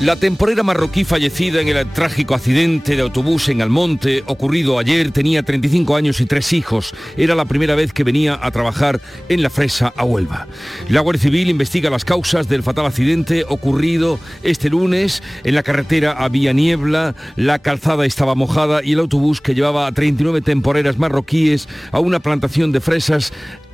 La temporera marroquí fallecida en el trágico accidente de autobús en Almonte, ocurrido ayer, tenía 35 años y tres hijos. Era la primera vez que venía a trabajar en la Fresa a Huelva. La Guardia Civil investiga las causas del fatal accidente ocurrido este lunes. En la carretera había niebla, la calzada estaba mojada y el autobús que llevaba a 39 temporeras marroquíes a una plantación de fresas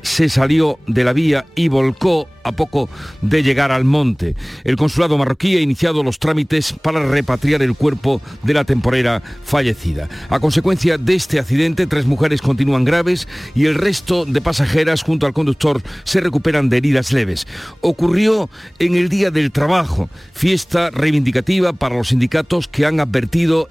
se salió de la vía y volcó a poco de llegar al monte. El consulado marroquí ha iniciado los trámites para repatriar el cuerpo de la temporera fallecida. A consecuencia de este accidente, tres mujeres continúan graves y el resto de pasajeras junto al conductor se recuperan de heridas leves. Ocurrió en el Día del Trabajo, fiesta reivindicativa para los sindicatos que han advertido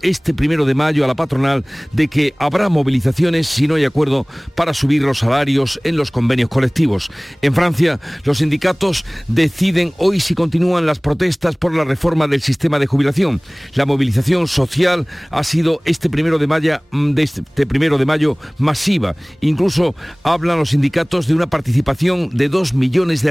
este primero de mayo a la patronal de que habrá movilizaciones si no hay acuerdo para subir los salarios en los convenios colectivos. En Francia, los sindicatos deciden hoy si continúan las protestas por la reforma del sistema de jubilación. La movilización social ha sido este primero de mayo, mm, este primero de mayo masiva. Incluso hablan los sindicatos de una participación de dos millones de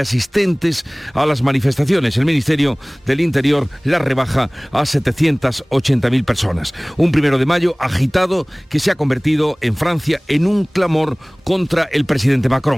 asistentes a las manifestaciones. El Ministerio del Interior la rebaja a 780.000 personas. Un primero de mayo agitado que se ha convertido en Francia en un clamor contra el presidente Macron.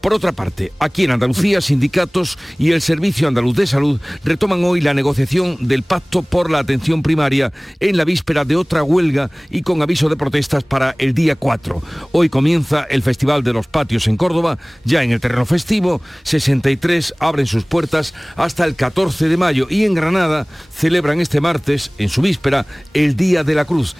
Por otra parte, aquí en Andalucía, sindicatos y el Servicio Andaluz de Salud retoman hoy la negociación del pacto por la atención primaria en la víspera de otra huelga y con aviso de protestas para el día 4. Hoy comienza el Festival de los Patios en Córdoba, ya en el terreno festivo, 63 abren sus puertas hasta el 14 de mayo y en Granada celebran este martes, en su víspera, el Día de la Cruz.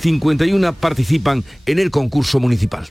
51 participan en el concurso municipal.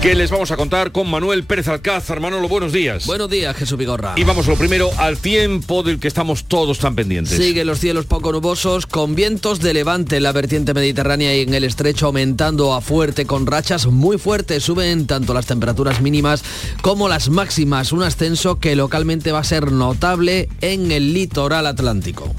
¿Qué les vamos a contar con Manuel Pérez Alcázar? Manolo, buenos días. Buenos días, Jesús Vigorra. Y vamos lo primero al tiempo del que estamos todos tan pendientes. Siguen los cielos poco nubosos, con vientos de levante en la vertiente mediterránea y en el estrecho aumentando a fuerte, con rachas muy fuertes. Suben tanto las temperaturas mínimas como las máximas, un ascenso que localmente va a ser notable en el litoral atlántico.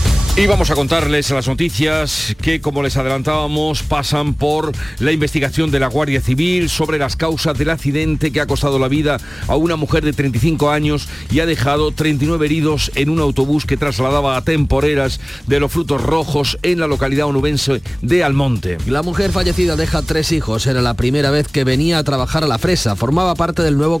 Y vamos a contarles las noticias que, como les adelantábamos, pasan por la investigación de la Guardia Civil sobre las causas del accidente que ha costado la vida a una mujer de 35 años y ha dejado 39 heridos en un autobús que trasladaba a temporeras de los frutos rojos en la localidad onubense de Almonte. La mujer fallecida deja tres hijos. Era la primera vez que venía a trabajar a la fresa. Formaba parte del nuevo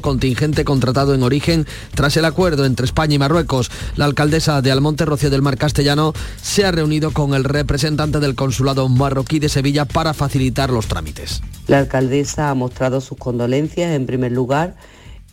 contingente contratado en origen tras el acuerdo entre España y Marruecos. La alcaldesa de Almonte, Rocío del Mar Castellano, se ha reunido con el representante del consulado marroquí de Sevilla para facilitar los trámites. La alcaldesa ha mostrado sus condolencias en primer lugar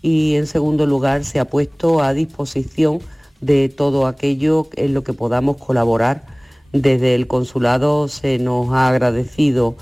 y en segundo lugar se ha puesto a disposición de todo aquello en lo que podamos colaborar. Desde el consulado se nos ha agradecido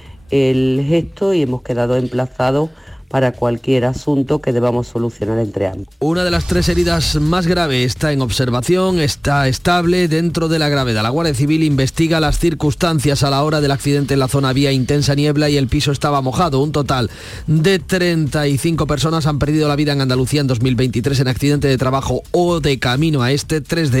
el gesto y hemos quedado emplazados para cualquier asunto que debamos solucionar entre ambos. Una de las tres heridas más graves está en observación, está estable dentro de la gravedad. La Guardia Civil investiga las circunstancias a la hora del accidente en la zona. Había intensa niebla y el piso estaba mojado. Un total de 35 personas han perdido la vida en Andalucía en 2023 en accidente de trabajo o de camino a este, tres de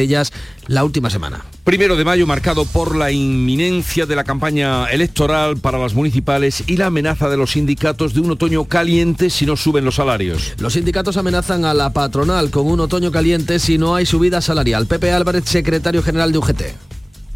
ellas la última semana. Primero de mayo marcado por la inminencia de la campaña electoral para las municipales y la amenaza de los sindicatos de un otoño caliente si no suben los salarios. Los sindicatos amenazan a la patronal con un otoño caliente si no hay subida salarial. Pepe Álvarez, secretario general de UGT.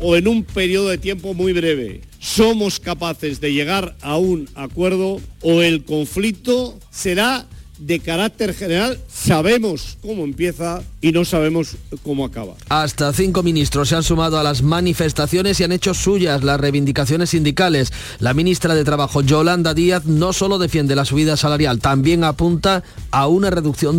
O en un periodo de tiempo muy breve somos capaces de llegar a un acuerdo o el conflicto será de carácter general, sabemos cómo empieza y no sabemos cómo acaba. Hasta cinco ministros se han sumado a las manifestaciones y han hecho suyas las reivindicaciones sindicales. La ministra de Trabajo, Yolanda Díaz, no solo defiende la subida salarial, también apunta a una reducción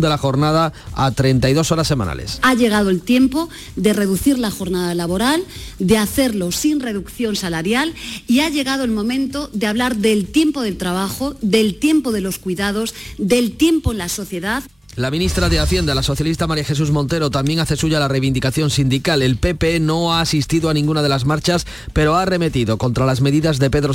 de la jornada a 32 horas semanales. Ha llegado el tiempo de reducir la jornada laboral, de hacerlo sin reducción salarial y ha llegado el momento de hablar del tiempo del trabajo, del tiempo de los cuidados, del tiempo en la sociedad. La ministra de Hacienda, la socialista María Jesús Montero, también hace suya la reivindicación sindical. El PP no ha asistido a ninguna de las marchas, pero ha arremetido contra las medidas de Pedro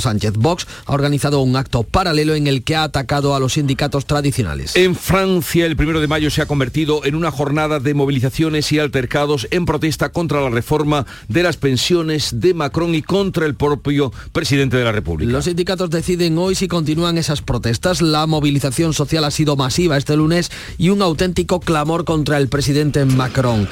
Sánchez. Vox ha organizado un acto paralelo en el que ha atacado a los sindicatos tradicionales. En Francia, el primero de mayo se ha convertido en una jornada de movilizaciones y altercados en protesta contra la reforma de las pensiones de Macron y contra el propio presidente de la República. Los sindicatos deciden hoy si continúan esas protestas. La movilización social ha sido masiva este lunes y un auténtico clamor contra el presidente Macron.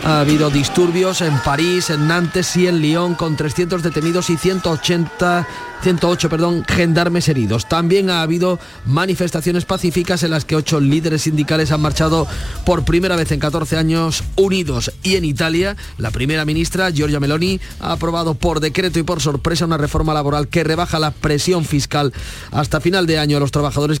Ha habido disturbios en París, en Nantes y en Lyon con 300 detenidos y 180 108 perdón, gendarmes heridos. También ha habido manifestaciones pacíficas en las que ocho líderes sindicales han marchado por primera vez en 14 años unidos. Y en Italia, la primera ministra, Giorgia Meloni, ha aprobado por decreto y por sorpresa una reforma laboral que rebaja la presión fiscal hasta final de año a los trabajadores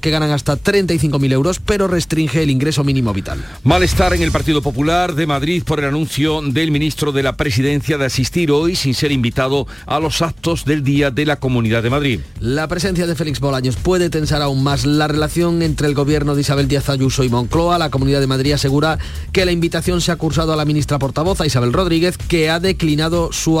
que ganan hasta 35.000 euros, pero restringe el ingreso mínimo vital. Malestar en el Partido Popular de Madrid por el anuncio del ministro de la Presidencia de asistir hoy sin ser invitado a los actos del Día de la Comunidad de Madrid. La presencia de Félix Bolaños puede tensar aún más la relación entre el gobierno de Isabel Díaz Ayuso y Moncloa. La Comunidad de Madrid asegura que la invitación se ha cursado a la ministra portavoz, a Isabel Rodríguez, que ha declinado su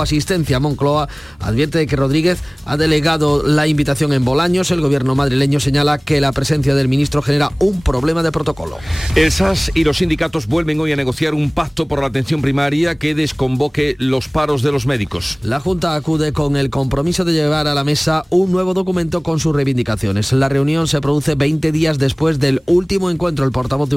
asistencia. Moncloa advierte de que Rodríguez ha delegado la invitación en Bolaños. El gobierno madrileño señala que la presencia del ministro genera un problema de protocolo. El SAS y los sindicatos vuelven hoy a negociar un pacto por la atención primaria que desconvoque los paros de los médicos. La Junta acude con el compromiso de llevar a la mesa un nuevo documento con sus reivindicaciones. La reunión se produce 20 días después del último encuentro. El portavoz de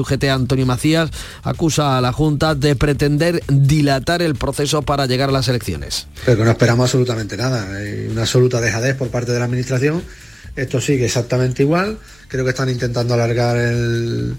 UGT, Antonio Macías, acusa a la Junta de pretender dilatar el proceso para llegar a las elecciones. Pero que no esperamos absolutamente nada. Hay una absoluta dejadez por parte de la Administración. Esto sigue exactamente igual. Creo que están intentando alargar el,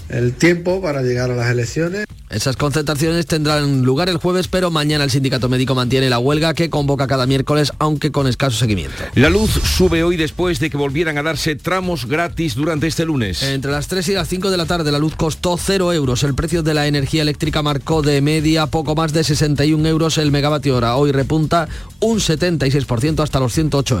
el tiempo para llegar a las elecciones. Esas concentraciones tendrán lugar el jueves, pero mañana el sindicato médico mantiene la huelga que convoca cada miércoles, aunque con escaso seguimiento. La luz sube hoy después de que volvieran a darse tramos gratis durante este lunes. Entre las 3 y las 5 de la tarde la luz costó 0 euros. El precio de la energía eléctrica marcó de media poco más de 61 euros el megavatio hora. Hoy repunta un 76% hasta los 108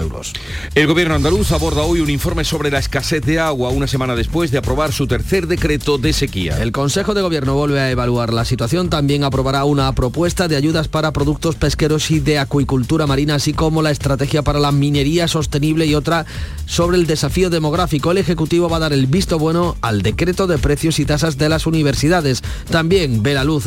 euros. El gobierno andaluz aborda hoy un informe sobre la escasez de agua una semana después de aprobar su tercer decreto de sequía. El Consejo de Gobierno vuelve a evaluar la situación, también aprobará una propuesta de ayudas para productos pesqueros y de acuicultura marina, así como la estrategia para la minería sostenible y otra sobre el desafío demográfico. El Ejecutivo va a dar el visto bueno al decreto de precios y tasas de las universidades. También ve la luz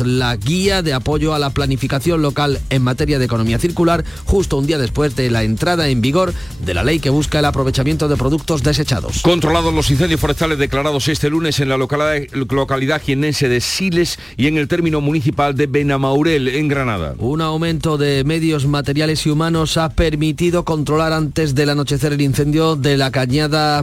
la guía de apoyo a la planificación local en materia de economía circular, justo un día después de la entrada en vigor de la ley que busca el aprovechamiento de productos desechados. Controlados los incendios forestales declarados este lunes en la localidad, localidad jienense de Siles y en el término municipal de Benamaurel, en Granada. Un aumento de medios materiales y humanos ha permitido controlar antes del anochecer el incendio de la cañada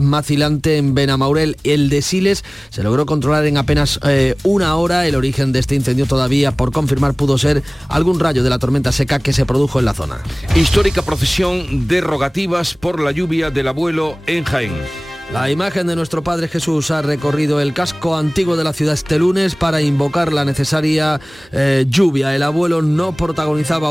macilante en Benamaurel. El de Siles se logró controlar en apenas eh, una hora. El origen de este incendio todavía por confirmar pudo ser algún rayo de la tormenta seca que se produjo en la zona. Histórica procesión de rogativas por la lluvia del abuelo en Jaén. La imagen de nuestro Padre Jesús ha recorrido el casco antiguo de la ciudad este lunes para invocar la necesaria eh, lluvia. El abuelo no protagonizaba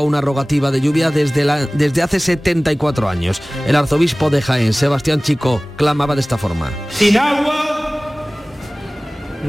una rogativa de lluvia desde, desde hace 74 años. El arzobispo de Jaén, Sebastián Chico, clamaba de esta forma. Sin agua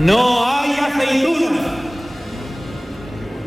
no hay aceituna.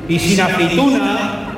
Y sin aceituna,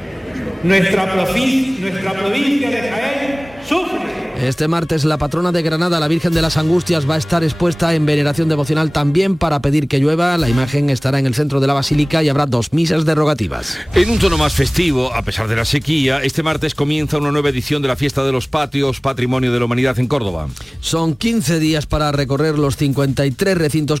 nuestra, nuestra provincia de Jaén sufre. Este martes la patrona de Granada, la Virgen de las Angustias, va a estar expuesta en veneración devocional también para pedir que llueva. La imagen estará en el centro de la basílica y habrá dos misas derogativas. En un tono más festivo, a pesar de la sequía, este martes comienza una nueva edición de la Fiesta de los Patios, Patrimonio de la Humanidad en Córdoba. Son 15 días para recorrer los 53 recintos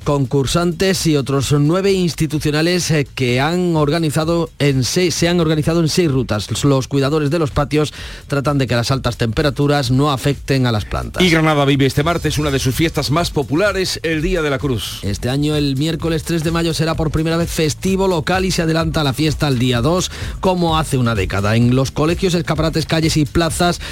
concursantes y otros nueve institucionales eh, que han organizado en seis, se han organizado en seis rutas. Los cuidadores de los patios tratan de que las altas temperaturas no afecten afecten a las plantas. Y Granada vive este martes una de sus fiestas más populares, el Día de la Cruz. Este año, el miércoles 3 de mayo, será por primera vez festivo local y se adelanta la fiesta al día 2, como hace una década. En los colegios, escaparates, calles y plazas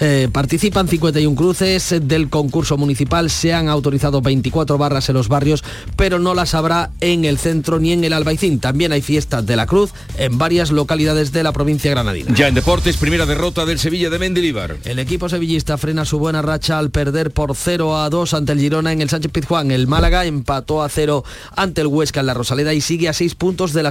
eh, participan 51 cruces del concurso municipal. Se han autorizado 24 barras en los barrios, pero no las habrá en el centro ni en el Albaicín. También hay fiestas de la Cruz en varias localidades de la provincia granadina. Ya en deportes, primera derrota del Sevilla de Mendilibar. El equipo sevillista frena su buena racha al perder por 0 a 2 ante el Girona en el Sánchez Pizjuán. El Málaga empató a 0 ante el Huesca en la Rosaleda y sigue a 6 puntos de la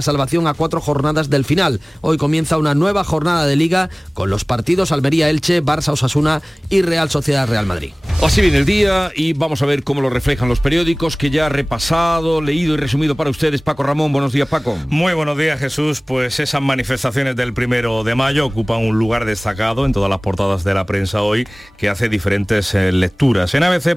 salvación a 4 jornadas del final. Hoy comienza una nueva jornada de liga con los partidos Almería-Elche, Barça-Osasuna y Real Sociedad-Real Madrid. Así viene el día y vamos a ver cómo lo reflejan los periódicos que ya ha repasado, leído y resumido para ustedes. Paco Ramón, buenos días Paco. Muy buenos días Jesús. Pues esas manifestaciones del primero de mayo ocupan un lugar destacado en todas las portadas de la prensa hoy que hace diferentes eh, lecturas. En ABC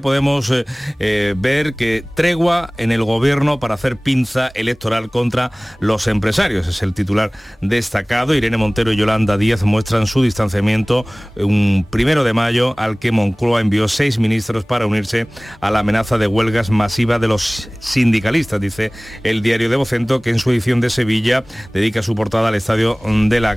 podemos eh, eh, ver que tregua en el gobierno para hacer pinza electoral contra los empresarios. Es el titular destacado. Irene Montero y Yolanda Díaz muestran su distanciamiento un primero de mayo al que Moncloa envió seis ministros para unirse a la amenaza de huelgas masiva de los sindicalistas, dice el diario de Vocento, que en su edición de Sevilla dedica su portada al estadio de la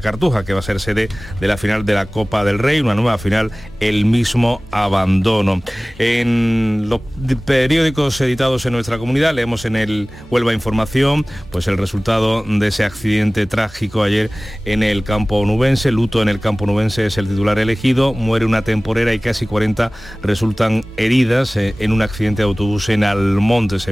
Cartuja, que va a ser sede de la final de la Copa del Rey, una nueva final, el mismo abandono. En los periódicos editados en nuestra comunidad leemos en el Huelva Información, pues el resultado de ese accidente trágico ayer en el campo nubense, luto en el campo nubense es el titular elegido, muere una temporera y casi 40 resultan heridas eh, en un accidente de autobús en Almonte. Se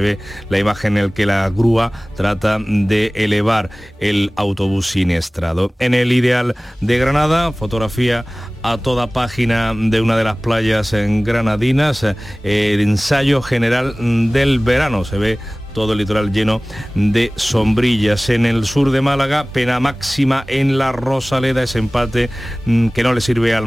ve la imagen en la que la grúa trata de elevar el autobús siniestrado. En el ideal de Granada, fotografía a toda página de una de las playas en Granadinas, eh, el ensayo general del verano. Se ve todo el litoral lleno de sombrillas. En el sur de Málaga, pena máxima en la Rosaleda, ese empate mm, que no le sirve al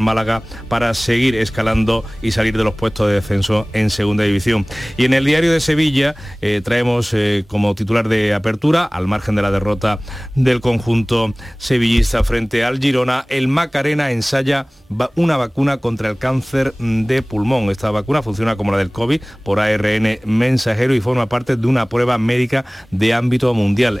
Málaga para seguir escalando y salir de los puestos de descenso en segunda división. Y en el diario de Sevilla eh, traemos eh, como titular de apertura, al margen de la derrota del conjunto sevillista frente al Girona, el Macarena ensaya una vacuna contra el cáncer de pulmón. Esta vacuna funciona como la del COVID por ARN mensajero y forma parte de una prueba médica de ámbito mundial.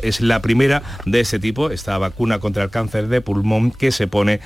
Es la primera de ese tipo, esta vacuna contra el cáncer de pulmón que se pone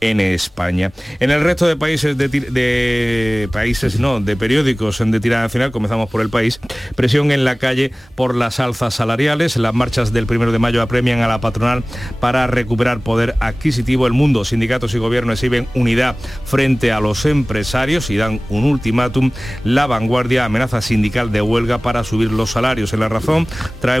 en España. En el resto de países de, países, no, de periódicos de tirada nacional, comenzamos por el país, presión en la calle por las alzas salariales. Las marchas del primero de mayo apremian a la patronal para recuperar poder adquisitivo. El mundo, sindicatos y gobiernos exhiben unidad frente a los empresarios y dan un ultimátum. La vanguardia amenaza sindical de huelga para subir los salarios. En la razón trae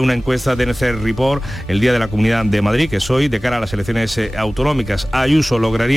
una encuesta de NC Report el día de la Comunidad de Madrid, que es hoy, de cara a las elecciones eh, autonómicas. Ayuso lograría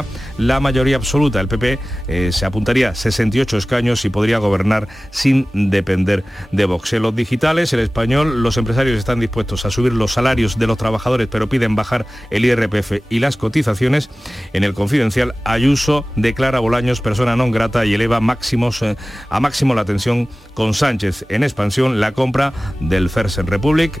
la mayoría absoluta. El PP eh, se apuntaría 68 escaños y podría gobernar sin depender de Vox. En los digitales, el español, los empresarios están dispuestos a subir los salarios de los trabajadores, pero piden bajar el IRPF y las cotizaciones. En el confidencial, Ayuso declara Bolaños persona non grata y eleva máximos, eh, a máximo la tensión con Sánchez. En expansión, la compra del Fersen Republic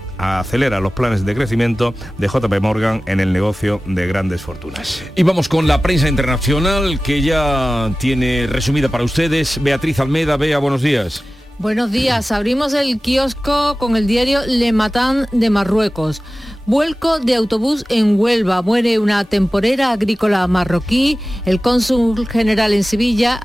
acelera los planes de crecimiento de JP Morgan en el negocio de grandes fortunas. Y vamos con la prensa internacional que ya tiene resumida para ustedes. Beatriz Almeda, Bea, buenos días. Buenos días. Abrimos el kiosco con el diario Le Matan de Marruecos. Vuelco de autobús en Huelva. Muere una temporera agrícola marroquí. El cónsul general en Sevilla,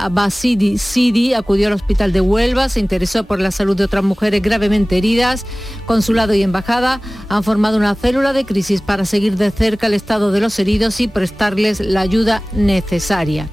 Basidi Sidi, acudió al hospital de Huelva. Se interesó por la salud de otras mujeres gravemente heridas. Consulado y embajada han formado una célula de crisis para seguir de cerca el estado de los heridos y prestarles la ayuda necesaria.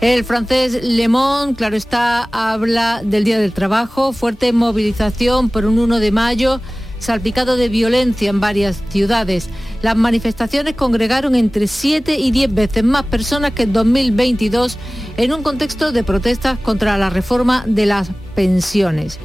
El francés Le Monde, claro está, habla del Día del Trabajo, fuerte movilización por un 1 de mayo salpicado de violencia en varias ciudades. Las manifestaciones congregaron entre 7 y 10 veces más personas que en 2022 en un contexto de protestas contra la reforma de las pensiones.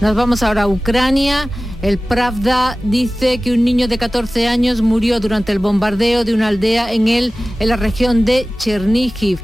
Nos vamos ahora a Ucrania. El Pravda dice que un niño de 14 años murió durante el bombardeo de una aldea en, el, en la región de Chernihiv.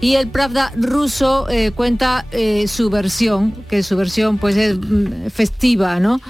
Y el Pravda ruso eh, cuenta eh, su versión, que su versión pues es mm, festiva, ¿no?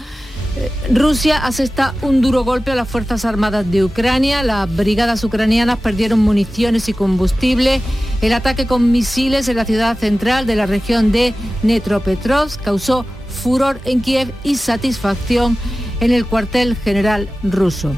Rusia asesta un duro golpe a las Fuerzas Armadas de Ucrania. Las brigadas ucranianas perdieron municiones y combustible. El ataque con misiles en la ciudad central de la región de Netropetrovsk causó furor en Kiev y satisfacción en el cuartel general ruso.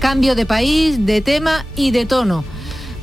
Cambio de país, de tema y de tono.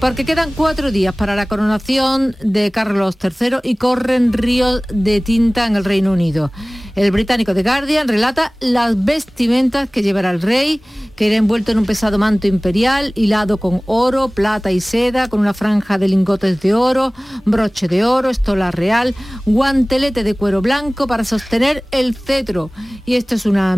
Porque quedan cuatro días para la coronación de Carlos III y corren ríos de tinta en el Reino Unido. El británico The Guardian relata las vestimentas que llevará el rey, que irá envuelto en un pesado manto imperial, hilado con oro, plata y seda, con una franja de lingotes de oro, broche de oro, estola real, guantelete de cuero blanco para sostener el cetro. Y esto es una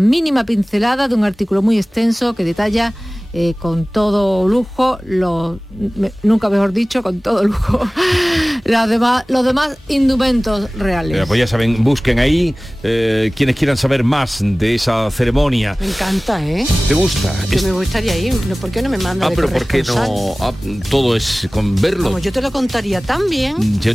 mínima pincelada de un artículo muy extenso que detalla eh, con todo lujo, lo, me- nunca mejor dicho, con todo lujo, las demás, los demás indumentos reales. Eh, pues ya saben, busquen ahí eh, quienes quieran saber más de esa ceremonia. Me encanta, ¿eh? ¿Te gusta? Yo Es- me gustaría. ¿no? ¿Por qué no me manda ah, de pero ¿por qué no? Ah, todo es con verlo. Como yo te lo contaría tan bien, Yo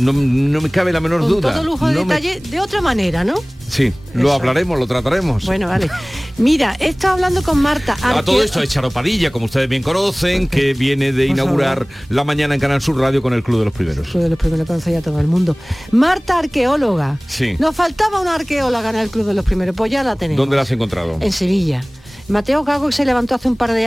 no, no me cabe la menor con duda. todo lujo de No me- detalle, de otra manera, ¿no? Sí, lo hablaremos, lo trataremos. Bueno, vale. Mira, he estado hablando con Marta. A todo esto es Charo Padilla, como ustedes bien conocen, que viene de inaugurar la mañana en Canal Sur Radio con el Club de los Primeros. Club de los Primeros conoce ya todo el mundo. Marta, arqueóloga. Sí. Nos faltaba una arqueóloga en el Club de los Primeros, pues ya la tenemos. ¿Dónde la has encontrado? En Sevilla. Mateo Gago se levantó hace un par de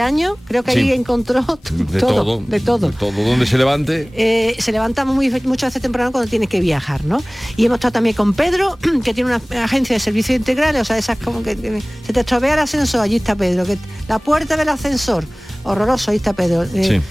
años, creo que Sí. ahí encontró De todo, todo, de todo. De todo. Donde se levante. Eh, se levanta muy, muchas veces temprano cuando tienes que viajar, ¿no? Y hemos estado también con Pedro, que tiene una agencia de servicios integrales, o sea, esas como que que se te estropea el ascensor, allí está Pedro, que la puerta del ascensor, horroroso, ahí está Pedro. Eh, Sí. En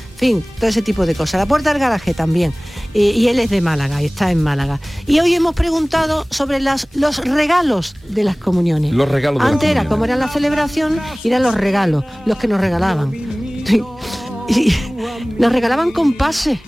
fin, todo ese tipo de cosas. La puerta del garaje también. Eh, y él es de Málaga, y está en Málaga. Y hoy hemos preguntado sobre las, los regalos de las comuniones. Los regalos de las Antes era como era la celebración, y eran los regalos, los que nos regalaban. Y nos regalaban compases.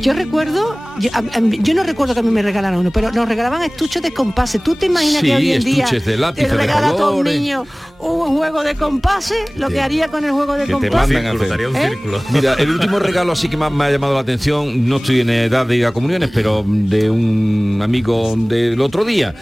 Yo recuerdo, yo, a- a- yo no recuerdo que a mí me regalaran uno, pero nos regalaban estuches de compases. ¿Tú te imaginas Sí, que hoy en día estuches de lápices, te de regala a todo un colores. niño un juego de compases? Lo que haría con el juego de Que te compases. mandan a hacer. ¿Eh? Mira, el último regalo así que más me ha llamado la atención, no estoy en edad de ir a comuniones, pero de un amigo del otro día.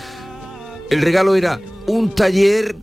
El regalo era un taller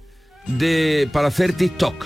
de para hacer TikTok.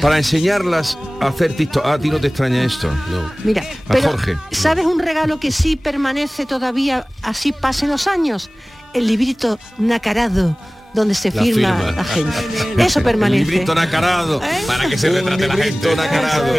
Para enseñarlas a hacer TikTok. Ah, a ti no te extraña esto. No. Mira, A pero Jorge. ¿sabes un regalo que sí permanece todavía así pasen los años? El librito nacarado donde se La firma, firma. la gente. Eso permanece. El librito nacarado. Para que se Un retrate la gente. nacarado.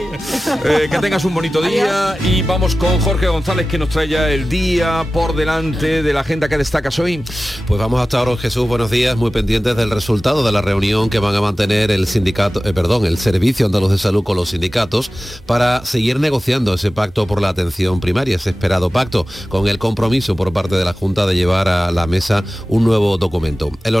Eh, que tengas un bonito día y vamos con Jorge González que nos trae ya el día por delante de la agenda que destacas hoy. Pues vamos hasta ahora, Jesús, buenos días, muy pendientes del resultado de la reunión que van a mantener el sindicato, eh, perdón, el Servicio Andaluz de Salud con los sindicatos para seguir negociando ese pacto por la atención primaria, ese esperado pacto, con el compromiso por parte de la Junta de llevar a la mesa un nuevo documento. En lo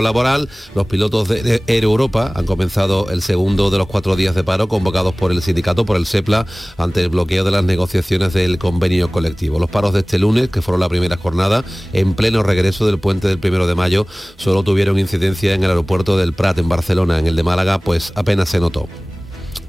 los pilotos de, de Air Europa han comenzado el segundo de los cuatro días de paro convocados por el sindicato, por el SEPLA, ante el bloqueo de las negociaciones del convenio colectivo. Los paros de este lunes, que fueron la primera jornada, en pleno regreso del puente del primero de mayo, solo tuvieron incidencia en el aeropuerto del Prat, en Barcelona. En el de Málaga, pues apenas se notó.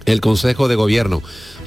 El Consejo de Gobierno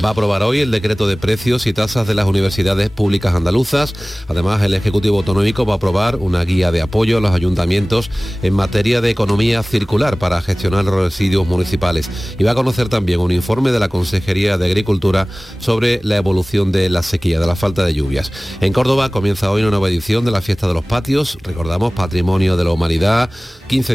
va a aprobar hoy el decreto de precios y tasas de las universidades públicas andaluzas. Además, el Ejecutivo Autonómico va a aprobar una guía de apoyo a los ayuntamientos en materia de economía circular para gestionar los residuos municipales. Y va a conocer también un informe de la Consejería de Agricultura sobre la evolución de la sequía, de la falta de lluvias. En Córdoba comienza hoy una nueva edición de la Fiesta de los Patios, recordamos, Patrimonio de la Humanidad, 15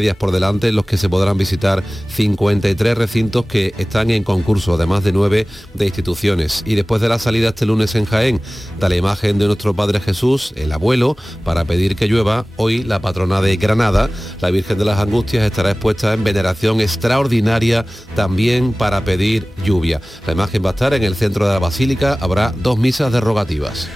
días por delante en los que se podrán visitar 53 recintos que están en concurso, además de 9 de instituciones. Y después de la salida este lunes en Jaén, de la imagen de nuestro Padre Jesús, el abuelo, para pedir que llueva, hoy la patrona de Granada, la Virgen de las Angustias, estará expuesta en veneración extraordinaria también para pedir lluvia. La imagen va a estar en el centro de la Basílica, habrá dos misas derogativas.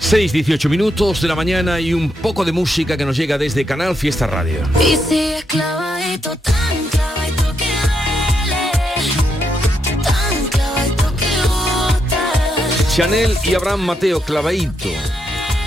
6, 18 minutos de la mañana y un poco de música que nos llega desde Canal Fiesta Radio. Y sigues clavadito, tan clavadito que Chanel y Abraham Mateo, clavadito.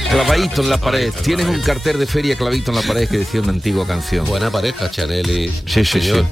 Clavadito en la pared. Tienes un cartel de feria clavadito en la pared que decía una antigua canción. Buena pareja, Chanel y Sí, sí, señor.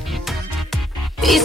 Y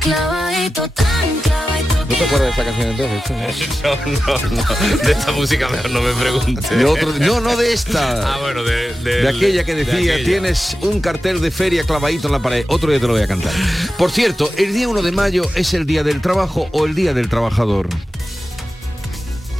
clavadito, tan clavadito ¿No te acuerdas de esa canción entonces? No, no, no. De esta música mejor no me pregunte. De otro- no, no de esta. Ah, bueno, de, De aquella que de decía, aquella. tienes un cartel de feria clavadito en la pared. Otro día te lo voy a cantar. Por cierto, ¿el día 1 de mayo es el día del trabajo o el día del trabajador?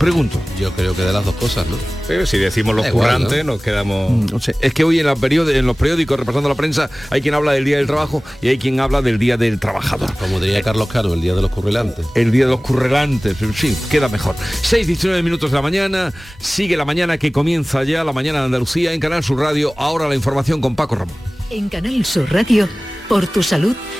Pregunto. Yo creo que de las dos cosas, ¿no? Eh, si decimos los igual, currantes, ¿no? nos quedamos... No sé, es que hoy en, la periód- en los periódicos, repasando la prensa, hay quien habla del Día del Trabajo y hay quien habla del Día del Trabajador. Como diría Carlos Cano, el día de los currilantes. El Día de los Currelantes, sí, queda mejor. 6, 19 minutos de la mañana, sigue la mañana que comienza ya, la mañana de Andalucía, en Canal Sur Radio, ahora la información con Paco Ramón. En Canal Sur Radio, por tu salud,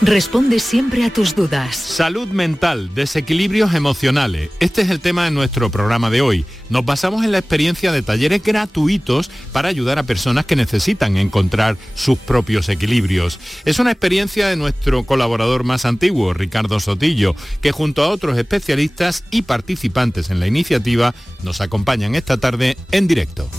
responde siempre a tus dudas. Salud mental, desequilibrios emocionales. Este es el tema de nuestro programa de hoy. Nos basamos en la experiencia de talleres gratuitos para ayudar a personas que necesitan encontrar sus propios equilibrios. Es una experiencia de nuestro colaborador más antiguo, Ricardo Sotillo, que junto a otros especialistas y participantes en la iniciativa nos acompañan esta tarde en directo.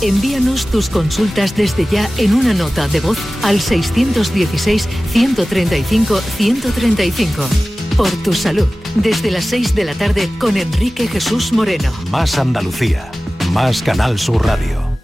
Envíanos tus consultas desde ya en una nota de voz al 616-135-135. Por tu salud, desde las 6 de la tarde con Enrique Jesús Moreno. Más Andalucía, más Canal Sur Radio.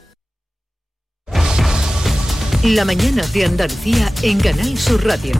La mañana de Andalucía en Canal Sur Radio.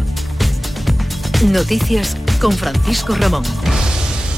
Noticias con Francisco Ramón.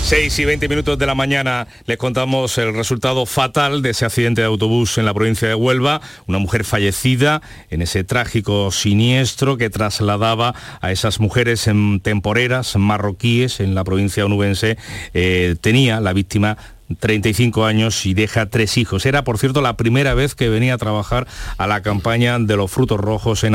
6 y 20 minutos de la mañana les contamos el resultado fatal de ese accidente de autobús en la provincia de Huelva. Una mujer fallecida en ese trágico siniestro que trasladaba a esas mujeres en temporeras marroquíes en la provincia onubense. Eh, tenía la víctima 35 años y deja tres hijos. Era, por cierto, la primera vez que venía a trabajar a la campaña de los frutos rojos en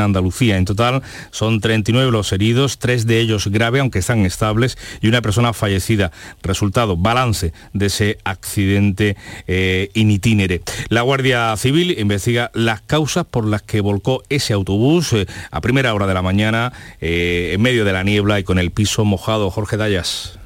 Andalucía. En total son 39 los heridos, tres de ellos grave, aunque están estables, y una persona fallecida. Resultado, balance de ese accidente eh, in itinere. La Guardia Civil investiga las causas por las que volcó ese autobús eh, a primera hora de la mañana, eh, en medio de la niebla y con el piso mojado. Jorge Dayas.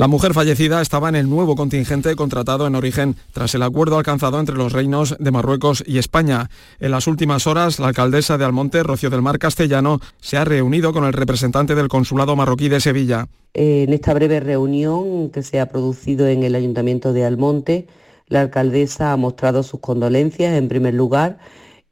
La mujer fallecida estaba en el nuevo contingente contratado en origen tras el acuerdo alcanzado entre los reinos de Marruecos y España. En las últimas horas, la alcaldesa de Almonte, Rocío del Mar Castellano, se ha reunido con el representante del consulado marroquí de Sevilla. En esta breve reunión que se ha producido en el Ayuntamiento de Almonte, la alcaldesa ha mostrado sus condolencias en primer lugar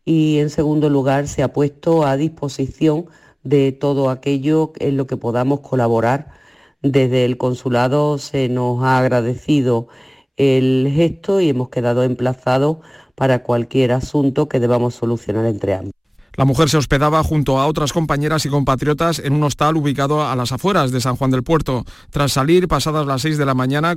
y en segundo lugar se ha puesto a disposición de todo aquello en lo que podamos colaborar. Desde el consulado se nos ha agradecido el gesto y hemos quedado emplazados para cualquier asunto que debamos solucionar entre ambos. La mujer se hospedaba junto a otras compañeras y compatriotas en un hostal ubicado a las afueras de San Juan del Puerto. Tras salir pasadas las 6 de la mañana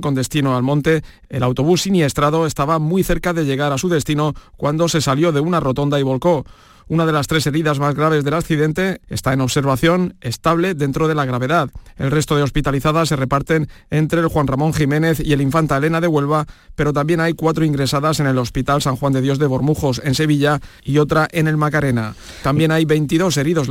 con destino al monte, el autobús siniestrado estaba muy cerca de llegar a su destino cuando se salió de una rotonda y volcó. Una de las tres heridas más graves del accidente está en observación estable dentro de la gravedad. El resto de hospitalizadas se reparten entre el Juan Ramón Jiménez y el Infanta Elena de Huelva, pero también hay cuatro ingresadas en el Hospital San Juan de Dios de Bormujos, en Sevilla, y otra en el Macarena. También hay 22 heridos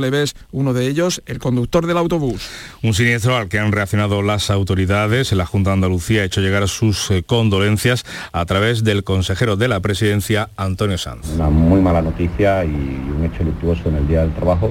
leves, uno de ellos el conductor del autobús. Un siniestro al que han reaccionado las autoridades. La Junta de Andalucía ha hecho llegar sus eh, condolencias a través del consejero de la presidencia, Antonio Sanz. Una muy mala noticia y un hecho luctuoso en el Día del Trabajo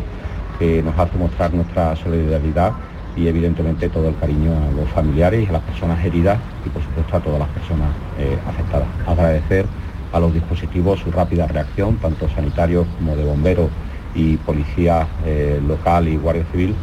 que nos hace mostrar nuestra solidaridad y evidentemente todo el cariño a los familiares a las personas heridas y por supuesto a todas las personas eh, afectadas. Agradecer a los dispositivos su rápida reacción, tanto sanitarios como de bomberos y policía eh, local y guardia civil.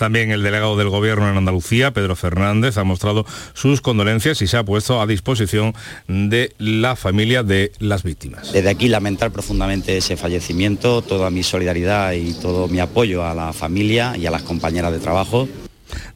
También el delegado del Gobierno en Andalucía, Pedro Fernández, ha mostrado sus condolencias y se ha puesto a disposición de la familia de las víctimas. Desde aquí lamentar profundamente ese fallecimiento, toda mi solidaridad y todo mi apoyo a la familia y a las compañeras de trabajo.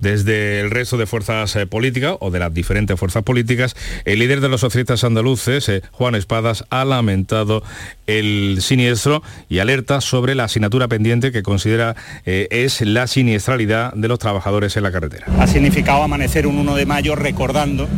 Desde el resto de fuerzas eh, políticas o de las diferentes fuerzas políticas, el líder de los socialistas andaluces, eh, Juan Espadas, ha lamentado el siniestro y alerta sobre la asignatura pendiente que considera eh, es la siniestralidad de los trabajadores en la carretera. Ha significado amanecer un 1 de mayo recordando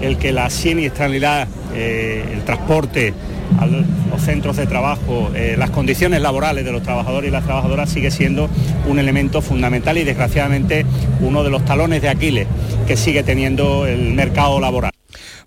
el que la siniestralidad, eh, el transporte, a los centros de trabajo, eh, las condiciones laborales de los trabajadores y las trabajadoras sigue siendo un elemento fundamental y desgraciadamente uno de los talones de Aquiles que sigue teniendo el mercado laboral.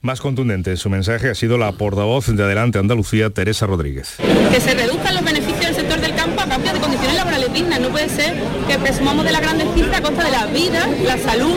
Más contundente en su mensaje ha sido la portavoz de Adelante Andalucía, Teresa Rodríguez. que se reduzcan los beneficios del sector del campo a cambio de condiciones laborales dignas. No puede ser que presumamos de las grandes cifras a costa de la vida, la salud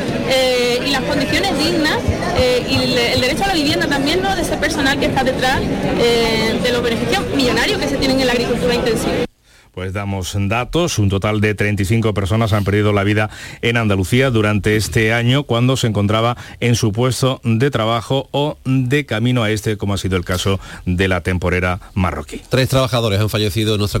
eh, las condiciones dignas eh, y el, derecho a la vivienda también ¿no? de ese personal que está detrás eh, de los beneficios millonarios que se tienen en la agricultura intensiva. Pues damos datos, un total de 35 personas han perdido la vida en Andalucía durante este año cuando se encontraba en su puesto de trabajo o de camino a este, como ha sido el caso de la temporera marroquí. Tres trabajadores han fallecido en nuestra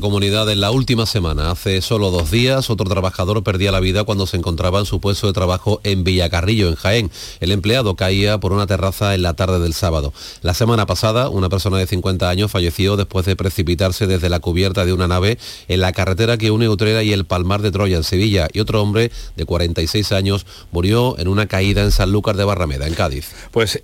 comunidad en la última semana. Hace solo dos días, otro trabajador perdía la vida cuando se encontraba en su puesto de trabajo en Villacarrillo, en Jaén. El empleado caía por una terraza en la tarde del sábado. La semana pasada, una persona de 50 años falleció después de precipitarse desde la cubierta de una nave en la carretera que une Utrera y el Palmar de Troya en Sevilla y otro hombre de 46 años murió en una caída en Sanlúcar de Barrameda, en Cádiz. Pues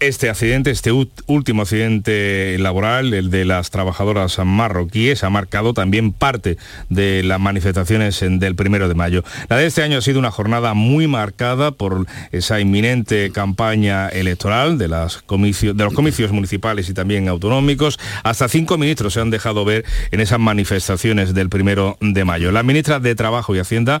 este accidente, este último accidente laboral, el de las trabajadoras marroquíes, ha marcado también parte de las manifestaciones del primero de mayo. La de este año ha sido una jornada muy marcada por esa inminente campaña electoral de, las de los comicios municipales y también autonómicos. Hasta cinco ministros se han dejado ver en esas manifestaciones del primero de mayo. Las ministras de Trabajo y Hacienda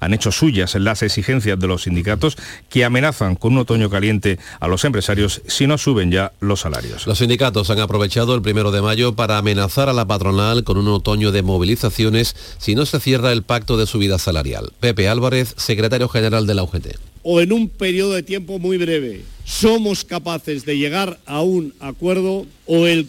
han hecho suyas las exigencias de los sindicatos que amenazan con un otoño caliente a los empresarios si no suben ya los salarios. Los sindicatos han aprovechado el primero de mayo para amenazar a la patronal con un otoño de movilizaciones si no se cierra el pacto de subida salarial. Pepe Álvarez, secretario general de la UGT. O en un periodo de tiempo muy breve somos capaces de llegar a un acuerdo o el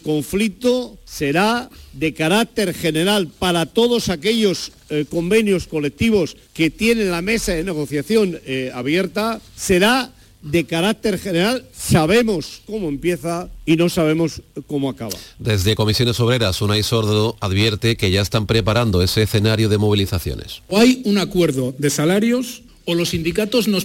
conflicto será de carácter general para todos aquellos eh, convenios colectivos que tienen la mesa de negociación eh, abierta, será de carácter general, sabemos cómo empieza y no sabemos cómo acaba. Desde Comisiones Obreras, Unai Sordo advierte que ya están preparando ese escenario de movilizaciones. O hay un acuerdo de salarios o los sindicatos nos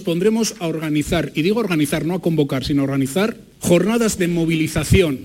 pondremos a organizar, y digo organizar, no a convocar, sino a organizar jornadas de movilización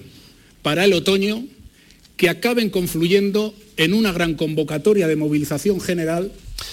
para el otoño que acaben confluyendo en una gran convocatoria de movilización general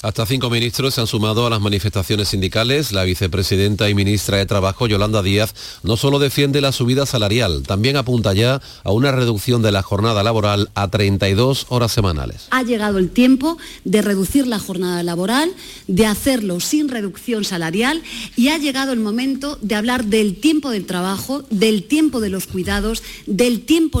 hasta cinco ministros se han sumado a las manifestaciones sindicales. La vicepresidenta y ministra de Trabajo, Yolanda Díaz, no solo defiende la subida salarial, también apunta ya a una reducción de la jornada laboral a 32 horas semanales. Ha llegado el tiempo de reducir la jornada laboral, de hacerlo sin reducción salarial y ha llegado el momento de hablar del tiempo del trabajo, del tiempo de los cuidados, del tiempo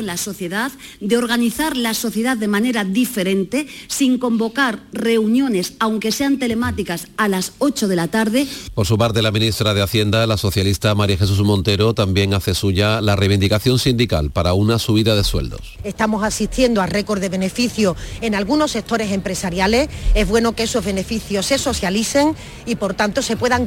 en la sociedad, de organizar la sociedad de manera diferente, sin convocar reuniones aunque sean telemáticas, a las 8 de la tarde. Por su parte, la ministra de Hacienda, la socialista María Jesús Montero, también hace suya la reivindicación sindical para una subida de sueldos. Estamos asistiendo a récord de beneficios en algunos sectores empresariales. Es bueno que esos beneficios se socialicen y, por tanto, se puedan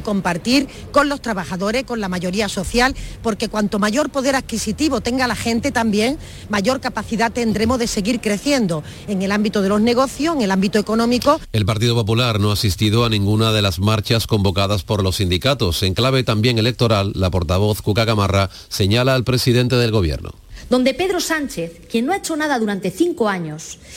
compartir con los trabajadores, con la mayoría social, porque cuanto mayor poder adquisitivo tenga la gente también, mayor capacidad tendremos de seguir creciendo en el ámbito de los negocios, en el ámbito económico. El Partido Popular no asistido a ninguna de las marchas convocadas por los sindicatos. En clave también electoral, la portavoz Cuca Gamarra señala al presidente del Gobierno donde Pedro Sánchez, quien no ha hecho nada durante cinco años,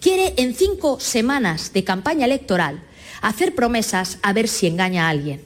quiere en cinco semanas de campaña electoral hacer promesas a ver si engaña a alguien.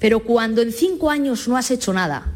Pero cuando en cinco años no has hecho nada,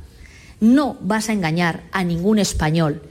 no vas a engañar a ningún español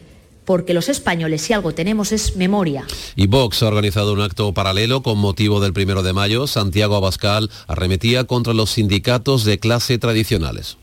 porque los españoles si algo tenemos es memoria. Y Vox ha organizado un acto paralelo con motivo del primero de mayo. Santiago Abascal arremetía contra los sindicatos de clase tradicionales.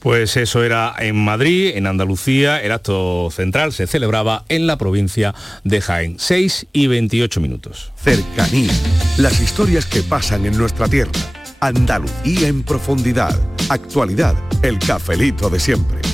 Pues eso era en Madrid, en Andalucía, el acto central se celebraba en la provincia de Jaén. 6 y 28 minutos. Cercanía, las historias que pasan en nuestra tierra. Andalucía en profundidad. Actualidad, el cafelito de siempre.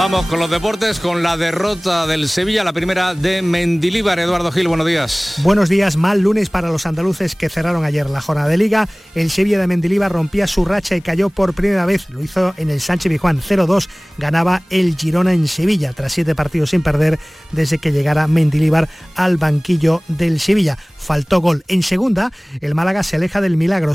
Vamos con los deportes, con la derrota del Sevilla, la primera de Mendilíbar. Eduardo Gil, buenos días. Buenos días, mal lunes para los andaluces que cerraron ayer la jornada de liga. El Sevilla de Mendilíbar rompía su racha y cayó por primera vez. Lo hizo en el Sánchez Bijuán 0-2. Ganaba el Girona en Sevilla tras siete partidos sin perder desde que llegara Mendilíbar al banquillo del Sevilla. Faltó gol. En segunda, el Málaga se aleja del milagro.